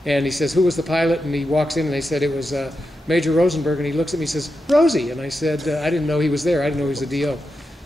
and he says, "Who was the pilot?" And he walks in, and they said it was uh, Major Rosenberg, and he looks at me, and says, "Rosie," and I said, uh, "I didn't know he was there. I didn't know he was a DO."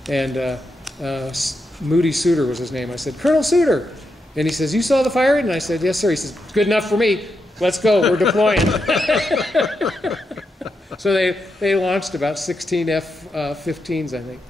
And uh, uh, Moody Suter was his name. I said, "Colonel Suter," and he says, "You saw the fire? And I said, "Yes, sir." He says, "Good enough for me. Let's go. We're deploying." so they they launched about 16 F-15s, uh, I think.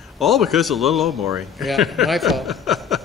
All because of little old Maury. Yeah, my fault.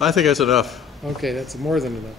I think that's enough. Okay, that's more than enough.